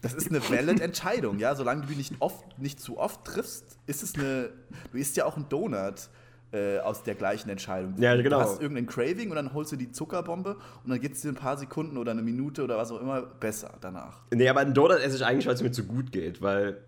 Das ist eine valid Entscheidung, ja. Solange du die nicht oft, nicht zu oft triffst, ist es eine. Du isst ja auch einen Donut äh, aus der gleichen Entscheidung. Ja, genau. Du hast irgendein Craving und dann holst du die Zuckerbombe und dann geht es dir ein paar Sekunden oder eine Minute oder was auch immer besser danach. Nee, aber einen Donut esse ich eigentlich, weil es mir zu gut geht, weil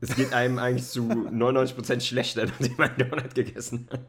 Es geht einem eigentlich zu 99% schlechter, nachdem man einen Donut gegessen hat.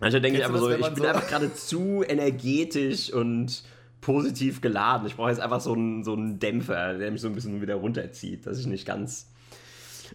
Manchmal denke ich einfach so, ich bin so- einfach gerade zu energetisch und positiv geladen. Ich brauche jetzt einfach so einen, so einen Dämpfer, der mich so ein bisschen wieder runterzieht, dass ich nicht ganz,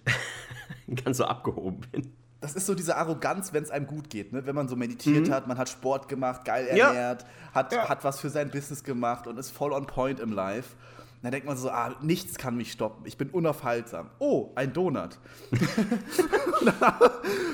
ganz so abgehoben bin. Das ist so diese Arroganz, wenn es einem gut geht. Ne? Wenn man so meditiert hat, man hat Sport gemacht, geil Ja. ernährt, hat, Ja. hat was für sein Business gemacht und ist voll on point im Life. Dann denkt man so, ah, nichts kann mich stoppen. Ich bin unaufhaltsam. Oh, ein Donut.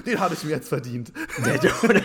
Den habe ich mir jetzt verdient. Der Donut.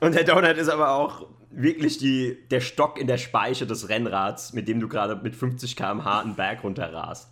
Und der Donut ist aber auch wirklich die, der Stock in der Speiche des Rennrads, mit dem du gerade mit 50 km/h einen Berg runterrast.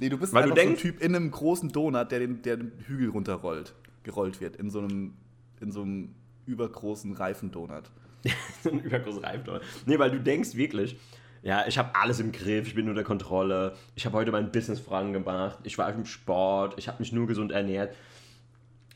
Nee, du bist Weil du einfach so ein denkst- Typ in einem großen Donut, der den, der den Hügel runterrollt, gerollt wird. In so einem, in so einem übergroßen Reifendonut. so ein übergroßer Reifdonut. Nee, weil du denkst wirklich, ja, ich habe alles im Griff, ich bin unter Kontrolle, ich habe heute mein Business vorangemacht, ich war im Sport, ich habe mich nur gesund ernährt.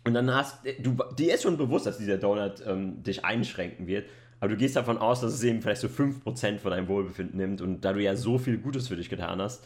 Und dann hast du, dir ist schon bewusst, dass dieser Donut ähm, dich einschränken wird, aber du gehst davon aus, dass es eben vielleicht so 5% von deinem Wohlbefinden nimmt und da du ja so viel Gutes für dich getan hast,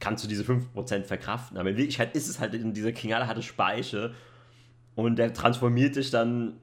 kannst du diese 5% verkraften. Aber in Wirklichkeit ist es halt in dieser knallharte Speiche und der transformiert dich dann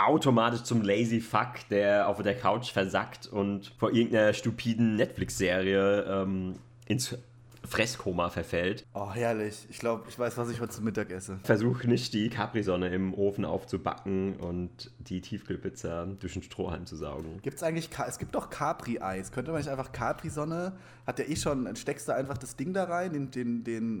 automatisch zum Lazy Fuck, der auf der Couch versackt und vor irgendeiner stupiden Netflix-Serie ähm, ins Fresskoma verfällt. Oh, herrlich. Ich glaube, ich weiß, was ich heute zum Mittag esse. Versuch nicht die Capri-Sonne im Ofen aufzubacken und die Tiefkühlpizza durch den Strohhalm zu saugen. Gibt es eigentlich, Ka- es gibt doch Capri-Eis. Könnte man nicht einfach Capri-Sonne, hat ja eh schon, steckst du einfach das Ding da rein, den, den, den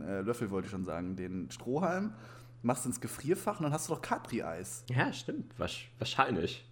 äh, Löffel wollte ich schon sagen, den Strohhalm, machst ins Gefrierfach und dann hast du doch Capri-Eis. Ja, stimmt. Wahrscheinlich.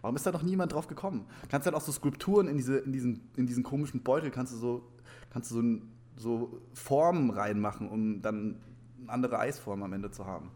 Warum ist da noch niemand drauf gekommen? Kannst dann auch so Skulpturen in, diese, in, diesen, in diesen komischen Beutel, kannst du so, kannst du so, so Formen reinmachen, um dann eine andere Eisform am Ende zu haben.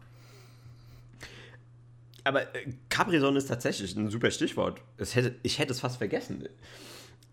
Aber äh, Capri-Sonne ist tatsächlich ein super Stichwort. Hätte, ich hätte es fast vergessen.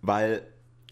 Weil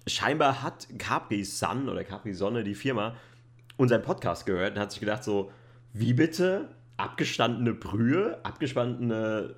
scheinbar hat Capri-Sun oder Capri-Sonne, die Firma, unseren Podcast gehört und hat sich gedacht so, wie bitte? Abgestandene Brühe, abgestandene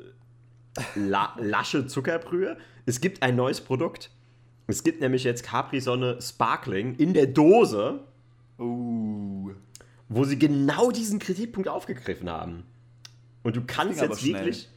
La lasche Zuckerbrühe. Es gibt ein neues Produkt. Es gibt nämlich jetzt Capri-Sonne Sparkling in der Dose, Uh. wo sie genau diesen Kritikpunkt aufgegriffen haben. Und du kannst jetzt schnell. wirklich,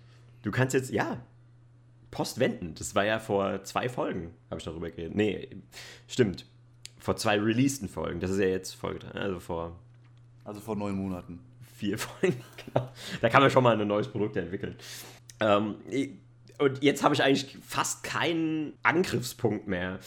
du kannst jetzt, ja, postwenden. Das war ja vor zwei Folgen, habe ich darüber geredet. Nee, stimmt. Vor zwei releaseden Folgen. Das ist ja jetzt Folge drei, also vor Also vor neun Monaten. Vier Folgen. Genau. Da kann man schon mal ein neues Produkt entwickeln. Ähm, und jetzt habe ich eigentlich fast keinen Angriffspunkt mehr.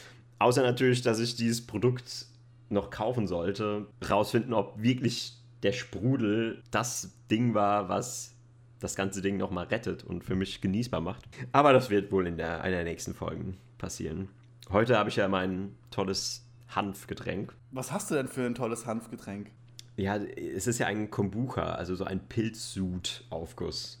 Außer natürlich, dass ich dieses Produkt noch kaufen sollte. Rausfinden, ob wirklich der Sprudel das Ding war, was das ganze Ding nochmal rettet und für mich genießbar macht. Aber das wird wohl in der, einer der nächsten Folgen passieren. Heute habe ich ja mein tolles Hanfgetränk. Was hast du denn für ein tolles Hanfgetränk? Ja, es ist ja ein Kombucha, also so ein Pilzsud-Aufguss.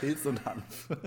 Pilz und Hanf.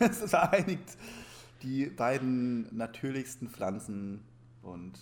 Es vereinigt die beiden natürlichsten Pflanzen und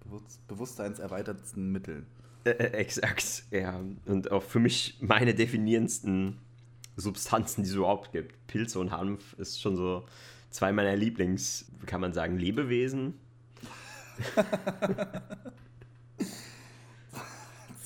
bewusst- bewusstseinserweitertsten Mittel. Äh, äh, exakt, ja. Und auch für mich meine definierendsten Substanzen, die es überhaupt gibt. Pilze und Hanf ist schon so zwei meiner Lieblings, wie kann man sagen, Lebewesen.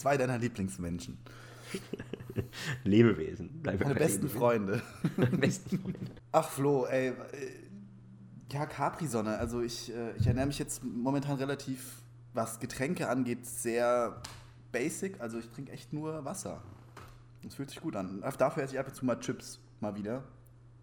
Zwei deiner Lieblingsmenschen. Lebewesen. Bleiben wir Meine besten Lebewesen. Freunde. Meine besten Freunde. Ach Flo, ey. äh, Ja, Capri-Sonne. Also ich, äh, ich ernähre mich jetzt momentan relativ, was Getränke angeht, sehr basic. Also ich trinke echt nur Wasser. Das fühlt sich gut an. Dafür esse ich ab und zu mal Chips mal wieder.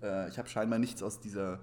Äh, Ich habe scheinbar nichts aus dieser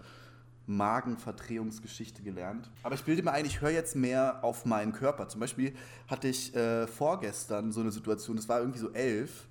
Magenverdrehungsgeschichte gelernt. Aber ich bilde mir ein, ich höre jetzt mehr auf meinen Körper. Zum Beispiel hatte ich äh, vorgestern so eine Situation, es war irgendwie so elf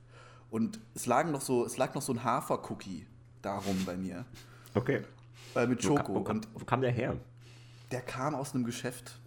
und es, lagen noch so, es lag noch so ein Hafercookie darum bei mir. Okay. Äh, mit Wo, Schoko. kam, wo, kam, wo kam der her? der kam aus einem Geschäft.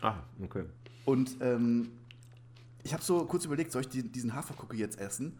Ah, okay. Und ähm, ich habe so kurz überlegt, soll ich die, diesen Hafercookie jetzt essen?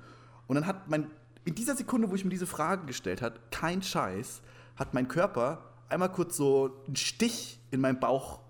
Und dann hat mein, in dieser Sekunde, wo ich mir diese Frage gestellt hat, kein Scheiß, hat mein Körper einmal kurz so einen Stich in meinen Bauch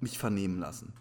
mich vernehmen lassen.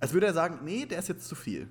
Als würde er sagen, nee, der ist jetzt zu viel.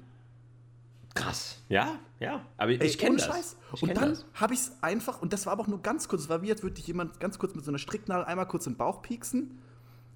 Krass. Ja, ja. Aber ich, ich kenne das. Scheiß. Ich und kenn dann habe ich es einfach, und das war aber auch nur ganz kurz, es war wie, als würde dich jemand ganz kurz mit so einer Stricknadel einmal kurz den Bauch pieksen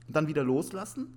und dann wieder loslassen.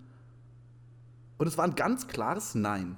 Und es war ein ganz klares Nein.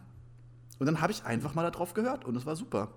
Und dann habe ich einfach mal darauf gehört und es war super.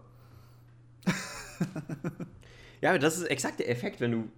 Ja, aber das ist exakt der Effekt, wenn du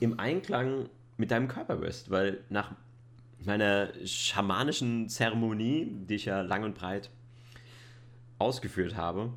im Einklang mit deinem Körper bist. Weil nach meiner schamanischen Zeremonie, die ich ja lang und breit ausgeführt habe,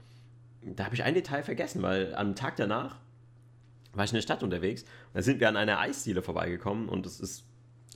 da habe ich ein Detail vergessen, weil am Tag danach war ich in der Stadt unterwegs und da sind wir an einer Eisdiele vorbeigekommen und es ist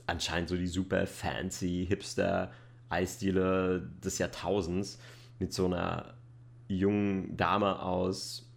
anscheinend so die super fancy Hipster Eisdiele des Jahrtausends mit so einer jungen Dame aus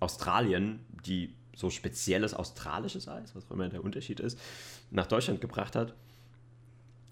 Australien, die so spezielles australisches Eis, was auch immer der Unterschied ist, nach Deutschland gebracht hat.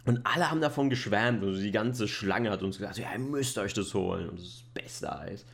Und alle haben davon geschwärmt und die ganze Schlange hat uns gesagt, ja, ihr müsst euch das holen und das ist das beste Eis.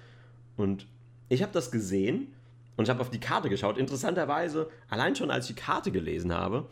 Und ich habe das gesehen und ich habe auf die Karte geschaut. Interessanterweise, allein schon als ich die Karte gelesen habe,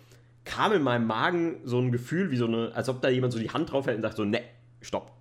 kam in meinem Magen so ein Gefühl, wie so eine, als ob da jemand so die Hand drauf hält und sagt so, ne, stopp.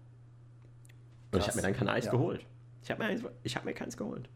Und ich Krass. habe mir dann kein Eis Ja. geholt. Ich habe mir, eins- ich hab mir keins geholt.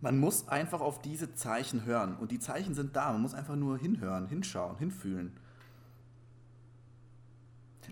Man muss einfach auf diese Zeichen hören. Und die Zeichen sind da. Man muss einfach nur hinhören, hinschauen, hinfühlen.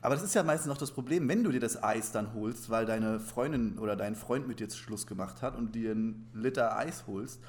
Aber das ist ja meistens noch das Problem, wenn du dir das Eis dann holst, weil deine Freundin oder dein Freund mit dir zu Schluss gemacht hat und dir einen Liter Eis holst,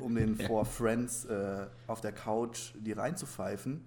um- den vor Friends äh, auf der Couch dir reinzupfeifen,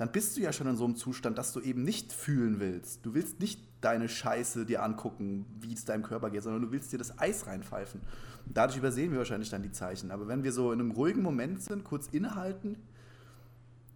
dann bist du ja schon in so einem Zustand, dass du eben nicht fühlen willst. Du willst nicht deine Scheiße dir angucken, wie es deinem Körper geht, sondern du willst dir das Eis reinpfeifen. Dadurch übersehen wir wahrscheinlich dann die Zeichen. Aber wenn wir so in einem ruhigen Moment sind, kurz innehalten,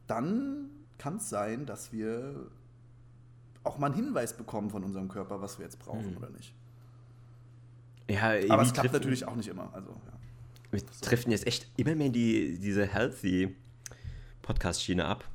dann kann es sein, dass wir auch mal einen Hinweis bekommen von unserem Körper, was wir jetzt brauchen oder nicht. Ja, Aber es klappt natürlich auch nicht immer. Also, ja. Wir treffen jetzt echt immer mehr die, diese healthy Podcast-Schiene ab.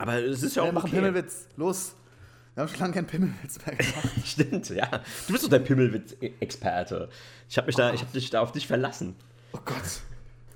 Aber es ist ja auch Wir machen okay. Pimmelwitz. Los. Wir haben schon lange keinen Pimmelwitz mehr gemacht. Stimmt, ja. Du bist doch der Pimmelwitz-Experte. Ich habe mich da, ich habe dich da auf dich verlassen. Oh Gott.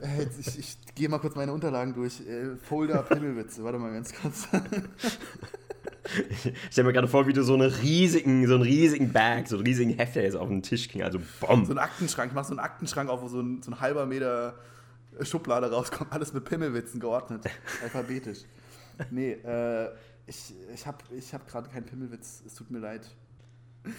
Äh, Ich, ich gehe mal kurz meine Unterlagen durch. Äh, Folder Pimmelwitze. Warte mal ganz kurz. Ich stelle mir gerade vor, wie du so, eine riesigen, so einen riesigen Bag, so einen riesigen Hefter jetzt auf den Tisch ging. Also, bomb. So ein Aktenschrank. Ich mach so einen Aktenschrank auf, wo so ein, so ein halber Meter Schublade rauskommt. Alles mit Pimmelwitzen geordnet. Alphabetisch. Nee, äh, ich, ich habe ich hab gerade keinen Pimmelwitz. Es tut mir leid.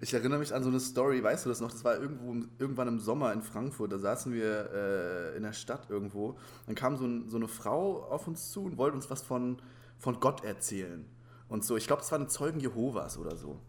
Ich erinnere mich an so eine Story, weißt du das noch? Das war irgendwo, irgendwann im Sommer in Frankfurt. Da saßen wir äh, in der Stadt irgendwo. Dann kam so, ein, so eine Frau auf uns zu und wollte uns was von, von Gott erzählen. Und so, ich glaube, es war eine Zeugen Jehovas oder so.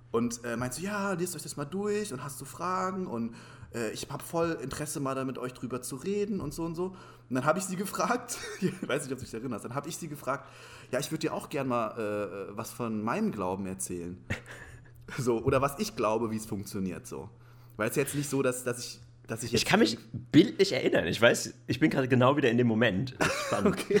Und äh, meinst du, ja, lest euch das mal durch und hast du Fragen und äh, ich habe voll Interesse mal da mit euch drüber zu reden und so und so. Und dann habe ich sie gefragt, ich weiß nicht, ob du dich erinnerst, dann habe ich sie gefragt, ja, ich würde dir auch gern mal äh, was von meinem Glauben erzählen. so, oder was ich glaube, wie es funktioniert so. Weil es jetzt nicht so, dass, dass ich dass ich Ich kann mich bildlich erinnern. Ich weiß, ich bin gerade genau wieder in dem Moment. Spannend. Okay.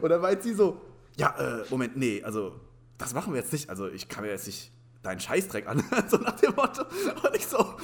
Und dann meint sie so, ja, äh, Moment, nee, also das machen wir jetzt nicht. Also ich kann mir jetzt nicht deinen Scheißdreck an, so nach dem Motto. Und ich so,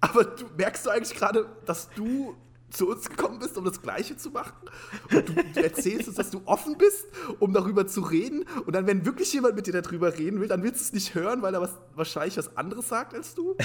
aber du merkst du eigentlich gerade, dass du zu uns gekommen bist, um das Gleiche zu machen? Und du, du erzählst uns, dass du offen bist, um darüber zu reden. Und dann, wenn wirklich jemand mit dir darüber reden will, dann willst du es nicht hören, weil er was, wahrscheinlich was anderes sagt als du.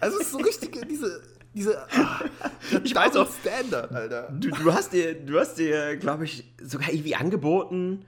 Also es ist so richtig diese, diese, ah, Ich weiß auch- Standard, Alter. Du, du hast dir, du hast dir, glaube ich, sogar irgendwie angeboten.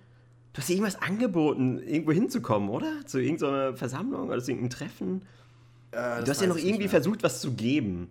Du hast dir irgendwas angeboten, irgendwo hinzukommen, oder? Zu irgendeiner Versammlung oder zu irgendeinem Treffen. Äh, Du hast ja noch irgendwie versucht, was zu geben.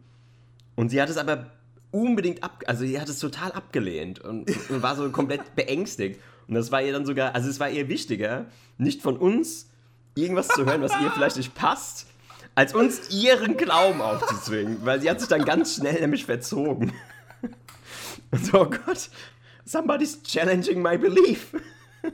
Und sie hat es aber unbedingt ab, also sie hat es total abgelehnt und, und war so komplett beängstigt. Und das war ihr dann sogar, also es war ihr wichtiger, nicht von uns irgendwas zu hören, was ihr vielleicht nicht passt, als uns ihren Glauben aufzuzwingen. Weil sie hat sich dann ganz schnell nämlich verzogen. Und so, oh Gott, somebody's challenging my belief.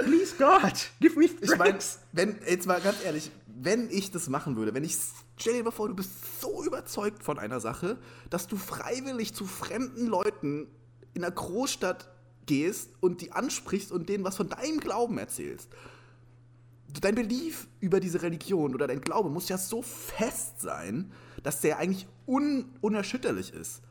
Please God, give me Ich meine, strength. wenn, jetzt mal ganz ehrlich, wenn ich das machen würde, wenn ich, stell dir mal vor, du bist so überzeugt von einer Sache, dass du freiwillig zu fremden Leuten in einer Großstadt gehst und die ansprichst und denen was von deinem Glauben erzählst. Dein Belief über diese Religion oder dein Glaube muss ja so fest sein, dass der eigentlich un unerschütterlich ist.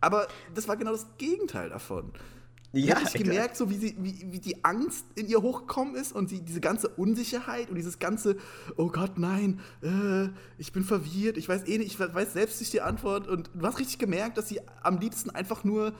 Aber das war genau das Gegenteil davon. Ja, ich gemerkt, so wie, sie, wie, wie die Angst in ihr hochgekommen ist und sie, diese ganze Unsicherheit und dieses ganze, oh Gott, nein, äh, ich bin verwirrt, ich weiß eh nicht, ich weiß selbst nicht die Antwort. Und du hast richtig gemerkt, dass sie am liebsten einfach nur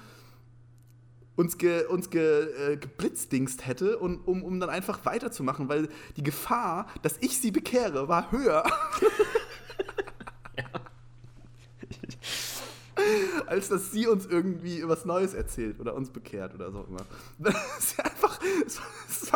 uns, ge, uns ge, äh, geblitzdingst hätte, und, um, um dann einfach weiterzumachen, weil die Gefahr, dass ich sie bekehre, war höher. als dass sie uns irgendwie was Neues erzählt oder uns bekehrt oder so immer. Das ist einfach, es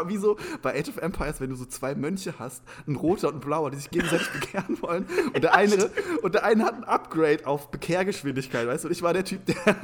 war wie so bei Age of Empires, wenn du so zwei Mönche hast, ein roter und ein blauer, die sich gegenseitig bekehren wollen. Und der eine, und der eine hat ein Upgrade auf Bekehrgeschwindigkeit, weißt du? Und ich war der Typ, der,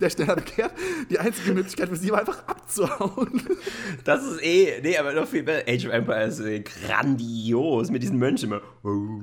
der schneller bekehrt. Die einzige Möglichkeit für sie war einfach abzuhauen. Das ist eh, nee, aber noch viel besser. Age of Empires ist eh grandios mit diesen Mönchen immer. Oh.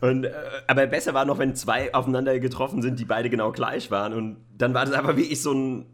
Und, äh, aber besser war noch, wenn zwei aufeinander getroffen sind, die beide genau gleich waren. Und dann war das aber wie ich so ein,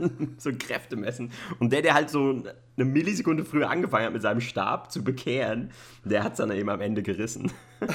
so ein Kräftemessen. Und der, der halt so eine Millisekunde früher angefangen hat, mit seinem Stab zu bekehren, der hat es dann eben am Ende gerissen.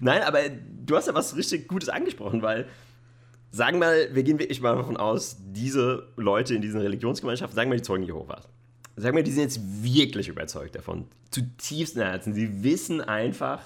Nein, aber du hast ja was richtig Gutes angesprochen, weil sagen wir mal, wir gehen wirklich mal davon aus, diese Leute in diesen Religionsgemeinschaften, sagen wir die Zeugen Jehovas, sag mal, die sind jetzt wirklich überzeugt davon, zutiefst im Herzen. Sie wissen einfach,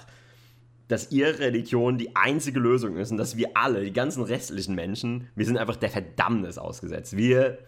dass ihre Religion die einzige Lösung ist und dass wir alle, die ganzen restlichen Menschen, wir sind einfach der Verdammnis ausgesetzt. Wir,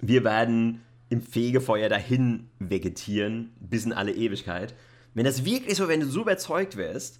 wir werden im Fegefeuer dahin vegetieren bis in alle Ewigkeit. Wenn das wirklich so, wenn du so überzeugt wärst,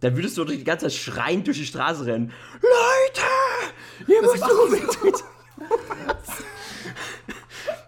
dann würdest du die ganze Zeit schreiend durch die Straße rennen. Leute! Ihr müsst unbedingt.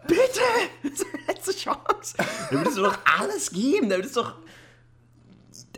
bitte! Das ist die letzte Chance. Da würdest du doch alles geben. Da würdest du doch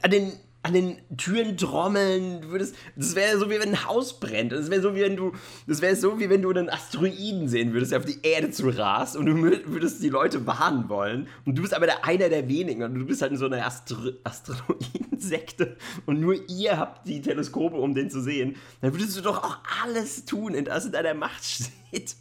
an den, an den Türen trommeln. Du würdest, das wäre so, wie wenn ein Haus brennt. Das wäre so, wie wenn du, das wäre so, wie wenn du einen Asteroiden sehen würdest, der auf die Erde zu rast und du würdest die Leute warnen wollen. Und du bist aber der einer der wenigen und du bist halt in so einer Astro Asteroidensekte und nur ihr habt die Teleskope, um den zu sehen. Dann würdest du doch auch alles tun, in das in deiner Macht steht,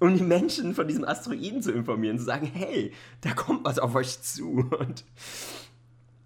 um die Menschen von diesem Asteroiden zu informieren, zu sagen, hey, da kommt was auf euch zu und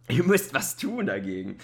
ihr müsst was tun dagegen.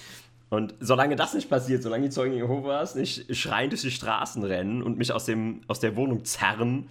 Und solange das nicht passiert, solange die Zeugen Jehovas nicht schreiend durch die Straßen rennen und mich aus, dem, aus der Wohnung zerren,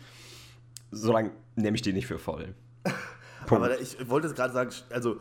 solange nehme ich die nicht für voll. Aber ich wollte gerade sagen, also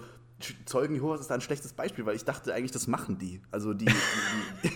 Zeugen Jehovas ist da ein schlechtes Beispiel, weil ich dachte eigentlich, das machen die. Also die, die,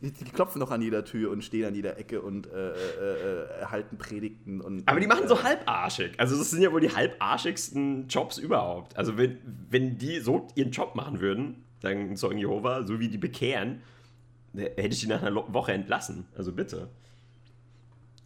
die, die klopfen noch an jeder Tür und stehen an jeder Ecke und äh, äh, äh erhalten Predigten. Und, Aber die machen so äh, halbarschig. Also das sind ja wohl die halbarschigsten Jobs überhaupt. Also wenn, wenn die so ihren Job machen würden, sagen Zeugen Jehova, so wie die bekehren, hätte ich die nach einer Woche entlassen. Also bitte.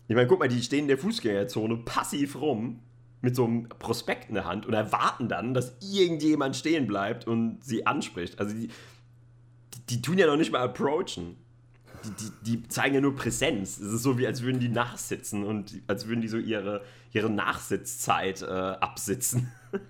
Ich meine, guck mal, die stehen in der Fußgängerzone passiv rum mit so einem Prospekt in der Hand und erwarten dann, dass irgendjemand stehen bleibt und sie anspricht. Also die, die, die tun ja noch nicht mal approachen. Die, die, die, zeigen ja nur Präsenz. Es ist so, wie als würden die nachsitzen und als würden die so ihre, ihre Nachsitzzeit äh, absitzen.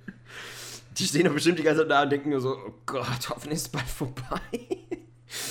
die stehen doch bestimmt die ganze Zeit da und denken nur so, oh Gott, hoffentlich ist es bald vorbei.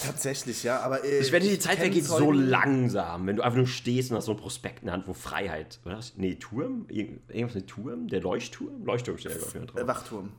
Tatsächlich, ja, aber. Äh, ich werde die Zeit vergeht so langsam, wenn du einfach nur stehst und hast so ein Prospekt in der Hand, wo Freiheit, oder? Nee, Turm? Irgendwas mit Turm? Der Leuchtturm? Leuchtturm steht ja, glaube ich, Wachturm.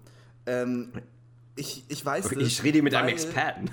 Ähm, ich, ich weiß okay, Ich rede mit weil, einem Experten.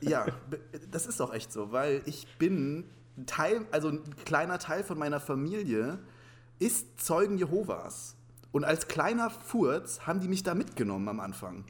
Ja, das ist auch echt so, weil ich bin Teil, also ein kleiner Teil von meiner Familie ist Zeugen Jehovas. Und als kleiner Furz haben die mich da mitgenommen am Anfang.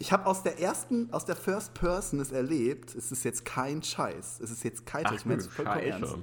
Ich habe aus der ersten, aus der First Person es erlebt. Es ist jetzt kein Scheiß. Es ist jetzt kein Scheiß. Ich meine es vollkommen ernst.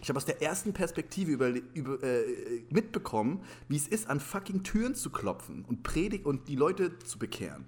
Ich habe aus der ersten Perspektive über, über, äh, mitbekommen, wie es ist, an fucking Türen zu klopfen und predigt und die Leute zu bekehren.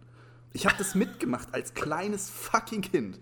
Ich habe das mitgemacht als kleines fucking Kind.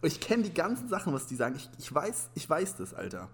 Und ich kenne die ganzen Sachen, was die sagen. Ich, ich, weiß, ich weiß das, Alter.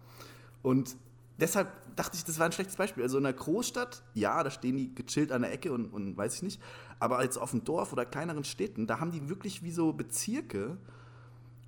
Und deshalb dachte ich, das war ein schlechtes Beispiel. Also in einer Großstadt, ja, da stehen die gechillt an der Ecke und, und weiß ich nicht. Aber als auf dem Dorf oder kleineren Städten, da haben die wirklich wie so Bezirke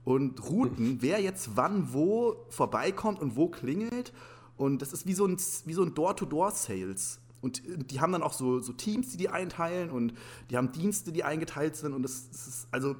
und Routen, wer jetzt wann wo vorbeikommt und wo klingelt. Und das ist wie so ein, wie so ein Door-to-Door-Sales. Und die haben dann auch so, so Teams, die die einteilen und die haben Dienste, die eingeteilt sind. Und das, das ist, also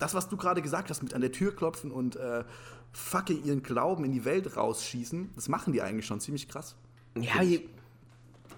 das, was du gerade gesagt hast, mit an der Tür klopfen und äh, fucking ihren Glauben in die Welt rausschießen, das machen die eigentlich schon ziemlich krass. Ja, ich,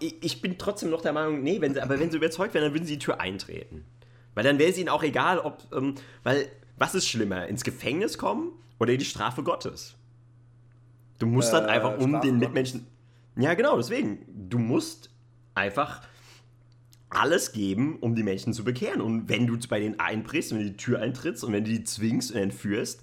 ich bin trotzdem noch der Meinung, nee, wenn sie, aber wenn sie überzeugt wären, dann würden sie die Tür eintreten. Weil dann wäre es ihnen auch egal, ob, ähm, weil Was ist schlimmer, ins Gefängnis kommen oder die Strafe Gottes? Du musst dann Äh, einfach um Strafe den Gottes. Mitmenschen. Ja, genau, deswegen. Du musst einfach alles geben, um die Menschen zu bekehren. Und wenn du bei denen einbrichst, wenn du die Tür eintrittst und wenn du die zwingst und entführst,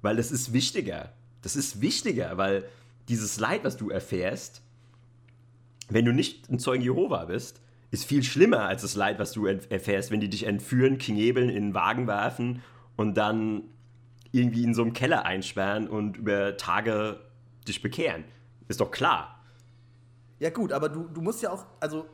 weil das ist wichtiger. Das ist wichtiger, weil dieses Leid, was du erfährst, wenn du nicht ein Zeugen Jehova bist, ist viel schlimmer als das Leid, was du erfährst, wenn die dich entführen, knebeln, in einen Wagen werfen und dann irgendwie in so einem Keller einsperren und über Tage dich bekehren. Ist doch klar. Ja gut, aber du, du musst ja auch, also,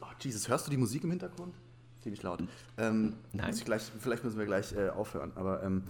oh Jesus, hörst du die Musik im Hintergrund? Ziemlich laut. Ähm, Nein. Gleich, vielleicht müssen wir gleich äh, aufhören, aber ähm,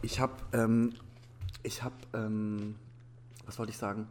ich habe, ähm, ich habe, ähm, was wollte ich sagen?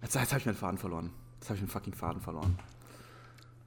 Jetzt, jetzt habe ich meinen Faden verloren. Jetzt habe ich meinen fucking Faden verloren.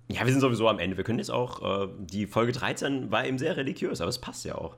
Ja, wir sind sowieso am Ende. Wir können jetzt auch, äh, die Folge 13 war eben sehr religiös, aber es passt ja auch.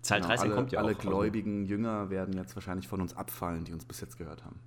Zahl Genau, 13 alle, kommt ja alle auch. aus- gläubigen Jünger werden jetzt wahrscheinlich von uns abfallen, die uns bis jetzt gehört haben.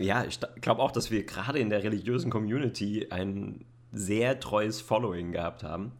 Ja, ich glaube auch, dass wir gerade in der religiösen Community ein sehr treues Following gehabt haben.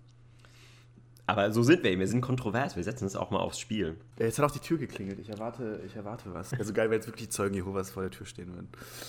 Aber so sind wir eben. Wir sind kontrovers. Wir setzen es auch mal aufs Spiel. Jetzt hat auch die Tür geklingelt. Ich erwarte, ich erwarte was. Also geil, wenn jetzt wirklich die Zeugen Jehovas vor der Tür stehen würden.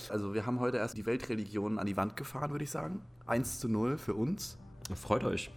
Also wir haben heute erst die Weltreligionen an die Wand gefahren, würde ich sagen. 1 zu 0 für uns. Freut euch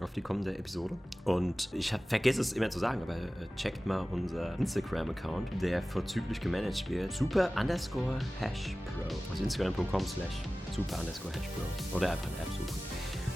auf die kommende Episode. Und ich hab, vergesse es immer zu sagen, aber äh, checkt mal unser Instagram-Account, der vorzüglich gemanagt wird. Super underscore hash pro. Also instagram.com slash super underscore hash pro. Oder einfach eine App suchen.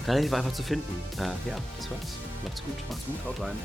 Relativ einfach zu finden. Äh, ja, das war's. Macht's gut. Macht's gut, haut rein.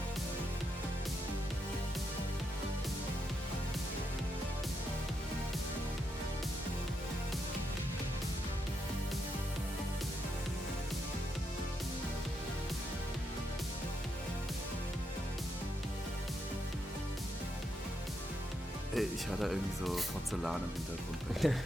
Ich da irgendwie so Porzellan im Hintergrund.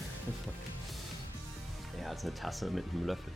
Ja, als eine Tasse mit einem Löffel.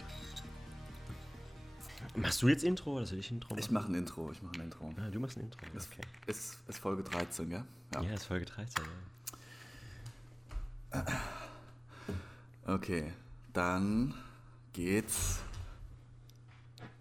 Machst du jetzt Intro oder soll ich Intro machen? Ich mache ein Intro, ich mache ein Intro. Ah, du machst ein Intro. Ist, Okay. ist, ist Folge 13, gell? Ja, ist Folge 13. Ja. Okay, dann geht's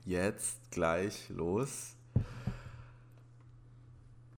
jetzt gleich los